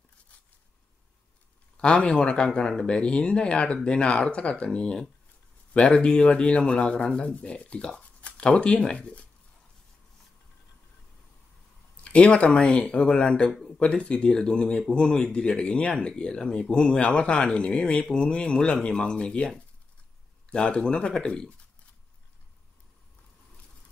කාමී හොරකම් කරන්න බැරි හින්දා යාට දෙන අර්ථකථනීය වැරදි ඒවා දීලා මුලා කරන්නත් බෑ ටිකක්. තව තියෙනවා ඒක. ඒවා තමයි ඔයගොල්ලන්ට උපදෙස් විදියට දුන්නේ මේ පුහුණු ඉදිරියට ගෙනියන්න කියලා. මේ පුහුණුවේ අවසානයේ නෙමෙයි මේ පුහුණුවේ මුල මේ මම මේ කියන්නේ. ධාතු ගුණ ප්‍රකට වීම.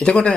එතකොට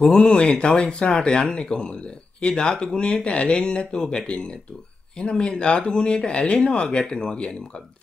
පුහුණුවේ තව ඉස්සරහට යන්නේ කොහොමද? මේ ධාතු ගුණයට ඇලෙන්නේ නැතුව ගැටෙන්නේ නැතුව. එහෙනම් මේ ධාතු ගුණයට ඇලෙනවා ගැටෙනවා කියන්නේ මොකක්ද?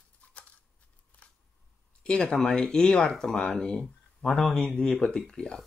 ඒක තමයි ඒ වර්තමානයේ මනෝහින්ද්‍රිය ප්‍රතික්‍රියාව.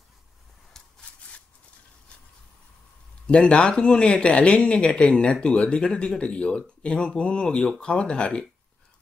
දැන් ධාතු ගුණයට ඇලෙන්නේ ගැටෙන්නේ නැතුව දිගට දිගට ගියොත් එහෙම පුහුණුව ගියොත් කවදා හරි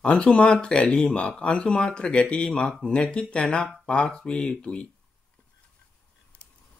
අංශු මාත්‍ර ඇලීමක් අංශු මාත්‍ර ගැටීමක් නැති තැනක් පාස් විය යුතුයි.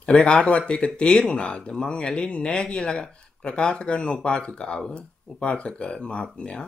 හැබැයි කාටවත් ඒක තේරුණාද මං ඇලෙන්නේ නැහැ කියලා ප්‍රකාශ කරන උපාසිකාව උපාසක මහත්මයා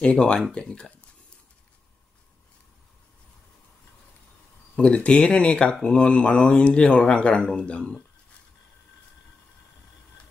ඒක වංචනිකයි. මොකද තේරෙන එකක් වුණොත් මනෝ ඉන්ද්‍රිය හොරකම් කරන්න උන් ධම්ම.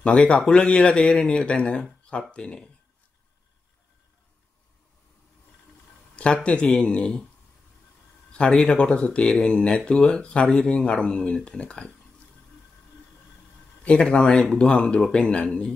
මගේ කකුල කියලා තේරෙන තැන සත්‍ය නේ. සත්‍ය තියෙන්නේ ශරීර කොටස තේරෙන්නේ නැතුව ශරීරයෙන් අරමුණු වෙන තැනකයි. ඒකට තමයි බුදුහාමුදුරුවෝ පෙන්වන්නේ.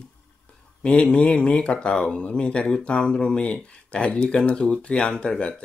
මේ මේ මේ කතාවම මේ සරියුත් හාමුදුරුවෝ මේ පැහැදිලි කරන සූත්‍රයේ අන්තර්ගත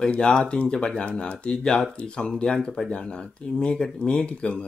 ඔය ජාතිංච පජානාති ජාති සමුදයංච පජානාති මේක මේ ටිකම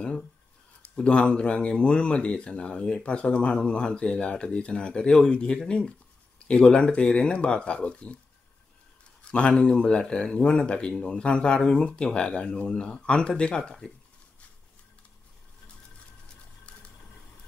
බුදුහාමුදුරන්ගේ මුල්ම දේශනාවේ පස්වග මහණුන් වහන්සේලාට දේශනා කරේ ওই විදිහට නෙමෙයි. ඒගොල්ලන්ට තේරෙන භාෂාවකින්. මහණෙනි උඹලට නිවන දකින්න ඕන සංසාර විමුක්තිය හොයාගන්න ඕන අන්ත දෙක අතරින්.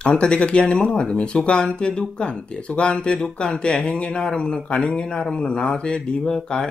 අන්ත දෙක කියන්නේ මොනවද මේ සුඛාන්තය දුක්ඛාන්තය සුඛාන්තය දුක්ඛාන්තය ඇහෙන් එන අරමුණ කනෙන් එන අරමුණ නාසය දිව කය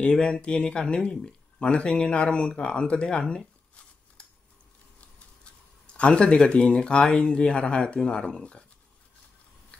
ඒවෙන් තියෙන එකක් නෙවෙයි මේ මනසෙන් එන අරමුණ අන්ත දෙක අන්නේ අන්ත දෙක තියෙන්නේ කාය ඉන්ද්‍රිය හරහා ඇති වෙන අරමුණක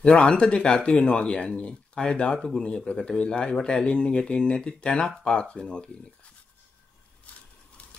ඒතර අන්ත දෙක ඇති වෙනවා කියන්නේ කාය ධාතු ගුණය ප්‍රකට වෙලා ඒවට ඇලෙන්නේ ගැටෙන්නේ නැති තැනක් පාස් වෙනවා කියන එක.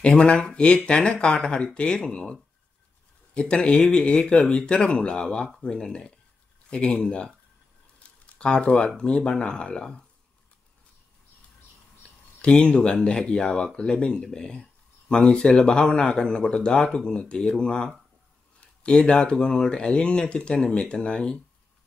එහෙමනම් ඒ තැන කාට හරි තේරුනොත් එතන ඒ ඒක විතර මුලාවක් වෙන නැහැ. ඒකින්ද කාටවත් මේ බණ අහලා තීන්දුව ගන්න හැකියාවක් ලැබෙන්න බෑ. මං ඉස්සෙල්ලා භාවනා කරනකොට ධාතු ගුණ තේරුණා. ඒ ධාතු ගුණ වලට ඇලෙන්නේ නැති තැන මෙතනයි,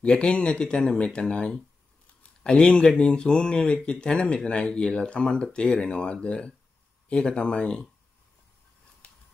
ගැටෙන්නේ නැති තැන මෙතනයි. ඇලීම් ගැටීම් ශූන්‍ය වෙච්ච තැන මෙතනයි කියලා Tamanට තේරෙනවද? ඒක තමයි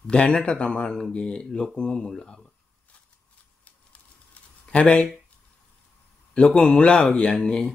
දැනට Tamanගේ ලොකුම මුලාව. හැබැයි ලොකුම මුලාව කියන්නේ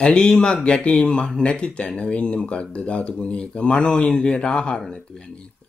ඇලීමක් ගැටීමක් නැති තැන වෙන්නේ මොකද්ද ධාතු ගුණයක මනෝ ඉන්ද්‍රියට ආහාර නැති වෙන එක.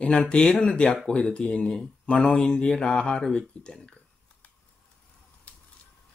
එහෙනම් තේරෙන දෙයක් කොහෙද තියෙන්නේ? මනෝ ඉන්ද්‍රියට ආහාර වෙච්ච තැනක.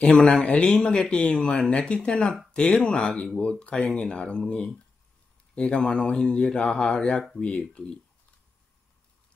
එහෙමනම් ඇලීම ගැටීම නැති තැන තේරුණා කිව්වොත් කයෙන් එන අරමුණේ ඒක මනෝහින්දියට ආහාරයක් විය යුතුයි.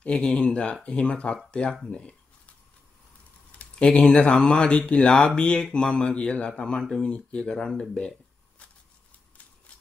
ඒකෙන් හින්දා එහෙම තත්ත්වයක් නැහැ. ඒකෙන් හින්දා සම්මා දිට්ඨි ලාභියෙක් මම කියලා Tamanට විනිශ්චය කරන්න බෑ.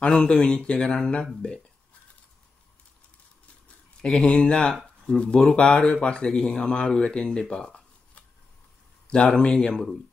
අනුන්ට විනිශ්චය කරන්නත් බෑ. ඒකෙන් හින්දා බොරු කාර්යය පස්සේ ගිහින් අමාරු වෙටෙන්න එපා. ධර්මයේ ගැඹුරුයි.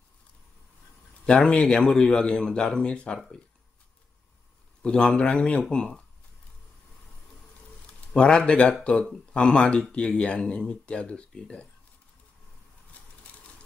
ධර්මයේ ගැඹුරුයි වගේම ධර්මයේ සර්පය. බුදුහාමුදුරන්ගේ මේ උපමා වරද්ද ගත්තොත් සම්මාදිට්ඨිය කියන්නේ මිත්‍යා දෘෂ්ටියටයි.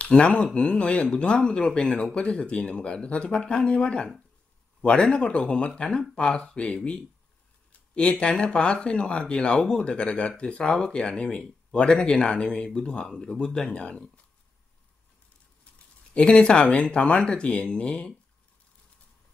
නමුත් ඔය බුදුහාමුදුරුවෝ පෙන්වන උපදේශ තියෙන්නේ මොකද්ද? සතිපට්ඨානෙ වඩන්න. වඩනකොට ඔහොම තන පාස් වේවි. ඒ තන පාස් වෙනවා කියලා අවබෝධ කරගත්තේ ශ්‍රාවකයා නෙමෙයි. වඩන කෙනා නෙමෙයි බුදුහාමුදුරුවෝ බුද්ධ ඥානෙ. ඒක නිසා වෙන් Tamanට තියෙන්නේ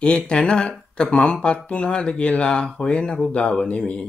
ඒ තැනට මම්පත් වුණාද කියලා හොයන රුදාව නෙමෙයි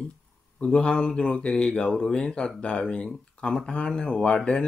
බුදුහාමුදුරුවෝ කෙරෙහි ගෞරවයෙන් ශ්‍රද්ධාවෙන් කමඨහන වඩන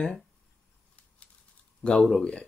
ගෞරවයයි.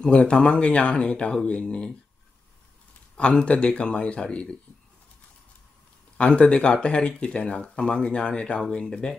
මොකද තමන්ගේ ඥාහණයට අහු වෙන්නේ අන්ත දෙකමයි ශරීරේ. අන්ත දෙක අතහැරිච්ච තැනක් තමන්ගේ ඥාණයට අහු වෙන්න බෑ.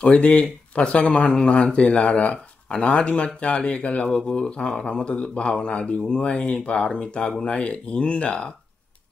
ඔය දේ පස්වග මහන් වහන්සේලා අනාදිමත් ඡාලයක ලැබපු සමත භාවනාදී උණුවයි පාරමිතා ගුණයි හින්දා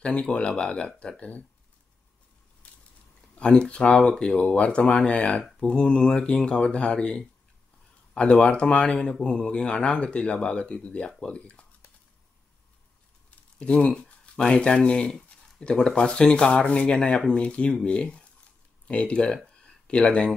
ශනිකෝ ලබා ගත්තට අනික් ශ්‍රාවකයෝ වර්තමානයේ අයත් පුහුණුවකින් කවදා හරි අද වර්තමානයේ වෙන පුහුණුවකින් අනාගතේ ලබාගත යුතු දෙයක් වගේ. ඉතින් මම හිතන්නේ එතකොට පස්වෙනි කාරණේ ගැන අපි මේ කිව්වේ ඒ ටික කියලා දැන්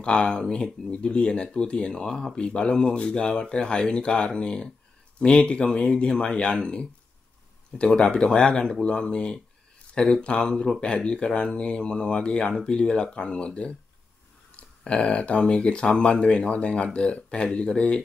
මේ විදුලිය නැතුව තියෙනවා. අපි බලමු ඊගාවට 6 වෙනි කාරණය මේ ටික මේ විදිහමයි යන්නේ. එතකොට අපිට හොයාගන්න පුළුවන් මේ සරියුත් හාමුදුරුවෝ පැහැදිලි කරන්නේ මොන වගේ අනුපිළිවෙලක් අනුවද? තව මේකේ සම්බන්ධ වෙනවා. දැන් අද පැහැදිලි කරේ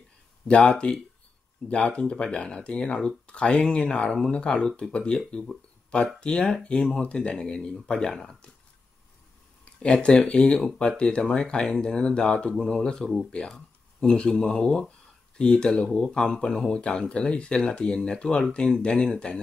ಜಾති ජාතින්ට පජානාති කියන අලුත් කයෙන් එන අරමුණක අලුත් උපදිය උප්පත්තිය ඒ මොහොතේ දැන ගැනීම පජානාති. ඇත ඒ උප්පත්තිය තමයි කයෙන් දැනෙන ධාතු ගුණවල ස්වરૂපය. උණුසුම හෝ සීතල හෝ කම්පන හෝ චංචල ඉස්සෙල්ලා තියෙන්නේ නැතුව අලුතෙන් දැනෙන තැන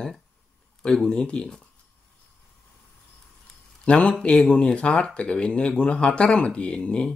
ওই ගුණේ තියෙනවා. නමුත් ඒ ගුණය සාර්ථක වෙන්නේ ගුණ හතරම තියෙන්නේ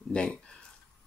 දැන්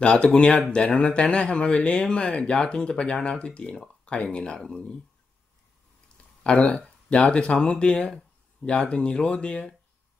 ධාතු ගුණයක් දැනන තැන හැම වෙලේම ජාතිංච පජානාති තියෙනවා. කයෙන් එන අරමුණේ අර ජාති සමුදය, ජාති නිරෝධය,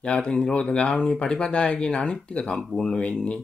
යාති නිරෝධ ගාමිනී පටිපදාය කියන අනිත් ටික සම්පූර්ණ වෙන්නේ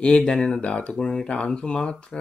ඒ දැනෙන ධාතු ගුණයට අංශු මාත්‍ර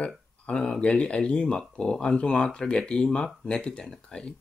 ගැලි ඇලීමක් හෝ අංශු මාත්‍ර ගැටීමක් නැති තැනකයි.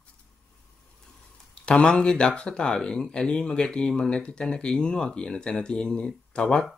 තමන්ගේ දක්ෂතාවයෙන් ඇලීම ගැටීම නැති තැනක ඉන්නවා කියන තැන තියෙන්නේ තවත්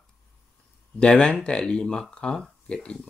දැවැන්ත ඇලීමක් හා ගැටීමක්.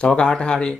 තව කාට හරි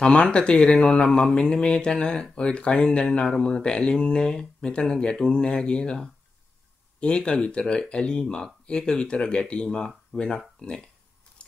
Tamanට තේරෙනවා නම් මම මෙන්න මේ තැන ඔය කයින් දැනෙන අරමුණට ඇලින්නේ මෙතන ගැටුන්නේ කියලා. ඒක විතර ඇලීමක්, ඒක විතර ගැටීමක් වෙනක් නැහැ.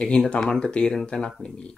ඒකින්ද Tamanට තේරෙන තැනක් නෙමෙයි.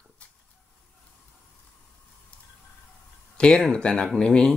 තේරෙන තැනක් නෙමෙයි.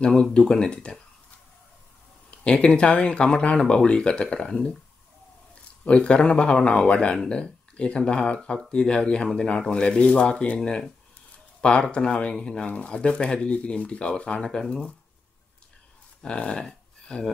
නමුත් දුක නැති තැන. ඒක නිසාවෙන් කමඨාන බහුලීගත කරන්න. ওই කරන භාවනාව වඩන්න ඒ සඳහා ශක්තිය ධෛර්යය හැම දිනාටම ලැබේවා කියන ප්‍රාර්ථනාවෙන් එහෙනම් අද පැහැදිලි කිරීම ටික අවසන් කරනවා.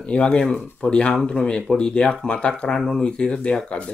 ඒ වගේම පොඩි හාමුදුරුවෝ මේ පොඩි දෙයක් මතක් කරන්න ඕන විශේෂ දෙයක් අද.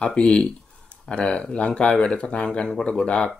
අපි අර ලංකාවේ වැඩසටහන් කරනකොට ගොඩාක්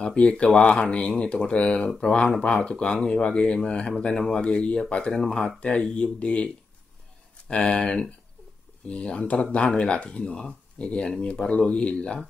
අපි එක්ක වාහනෙන් එතකොට ප්‍රවාහන පහසුකම් ඒ වගේම හැමතැනම වගේ ගිය පතරණ මහත්තයා ඊයේ උදේ මේ අන්තර්ධාන වෙලා තිනවා. ඒ කියන්නේ මේ පරලෝ ගිහිල්ලා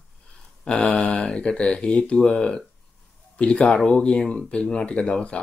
ඒකට හේතුව පිළිකා රෝගයෙන් පෙළුණා ටික දවසක්.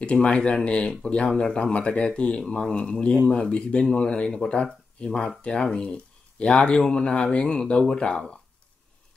ඉතින් මම හිතන්නේ පොඩි හාමුදුරන්ට මතක ඇති මං මුලින්ම බිහිබෙන් වල එනකොටත් මේ මහත්තයා මේ එයාගේ වමනාවෙන් උදව්වට ආවා.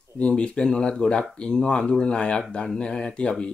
ඉතින් බිස්බෙන් වලත් ගොඩක් ඉන්නවා අඳුරන අයත් දන්න ඇති අපි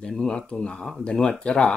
දැනුවත් වුණා දැනුවත් කරා.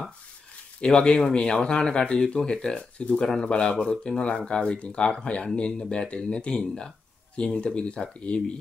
ඒ වගේම මේ අවසාන කටයුතු හෙට සිදු කරන්න බලාපොරොත්තු වෙනවා ලංකාවේ ඉතින් කාටම යන්න එන්න බෑ තෙල් නැති හින්දා සීමිත පිරිසක් ඒවි.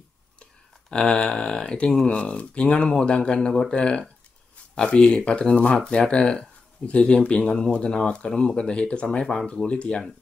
ඉතින් පින් අනුමෝදන් කරනකොට අපි පතරණ මහත්මයාට විශේෂයෙන් පින් අනුමෝදනාවක් කරමු මොකද හෙට තමයි පාන්තිකෝලේ තියන්නේ.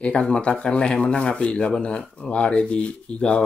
ඒකත් මතක් කරලා හැමනම් අපි ලබන වාරයේදී ඊගාව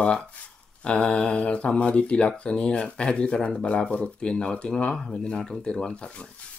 සම්මාදිට්ඨි ලක්ෂණය පැහැදිලි කරන්න බලාපොරොත්තු වෙන්න නවතිනවා වෙනනාටම තෙරුවන් සරණයි